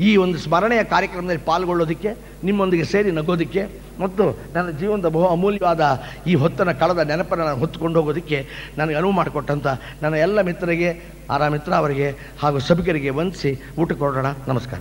ಈ ಒಂದು ಸ್ಮರಣೆಯ ಕಾರ್ಯಕ್ರಮದಲ್ಲಿ ಪಾಲ್ಗೊಳ್ಳೋದಕ್ಕೆ, ನಿಮ್ಮೊಂದಿಗೆ ಸೇರಿ ನಗೋದಕ್ಕೆ, ಮತ್ತು ನನ್ನ ಜೀವನದ ಬಹು ಅಮೂಲ್ಯವಾದ ಈ ಹೊತ್ತನ ಕಳೆದ ನೆನಪನ್ನು ನಾನು ಹೊತ್ತುಕೊಂಡು ಹೋಗೋದಕ್ಕೆ ನನಗೆ ಅನುವು ಮಾಡಿಕೊಟ್ಟಂಥ ನನ್ನ ಎಲ್ಲ ಮಿತ್ರರಿಗೆ, ಆರಾ ಮಿತ್ರ ಅವರಿಗೆ ಹಾಗೂ ಸಭಿಕರಿಗೆ ವಂದಿಸಿ ಊಟ ಕೊಡೋಣ ನಮಸ್ಕಾರ.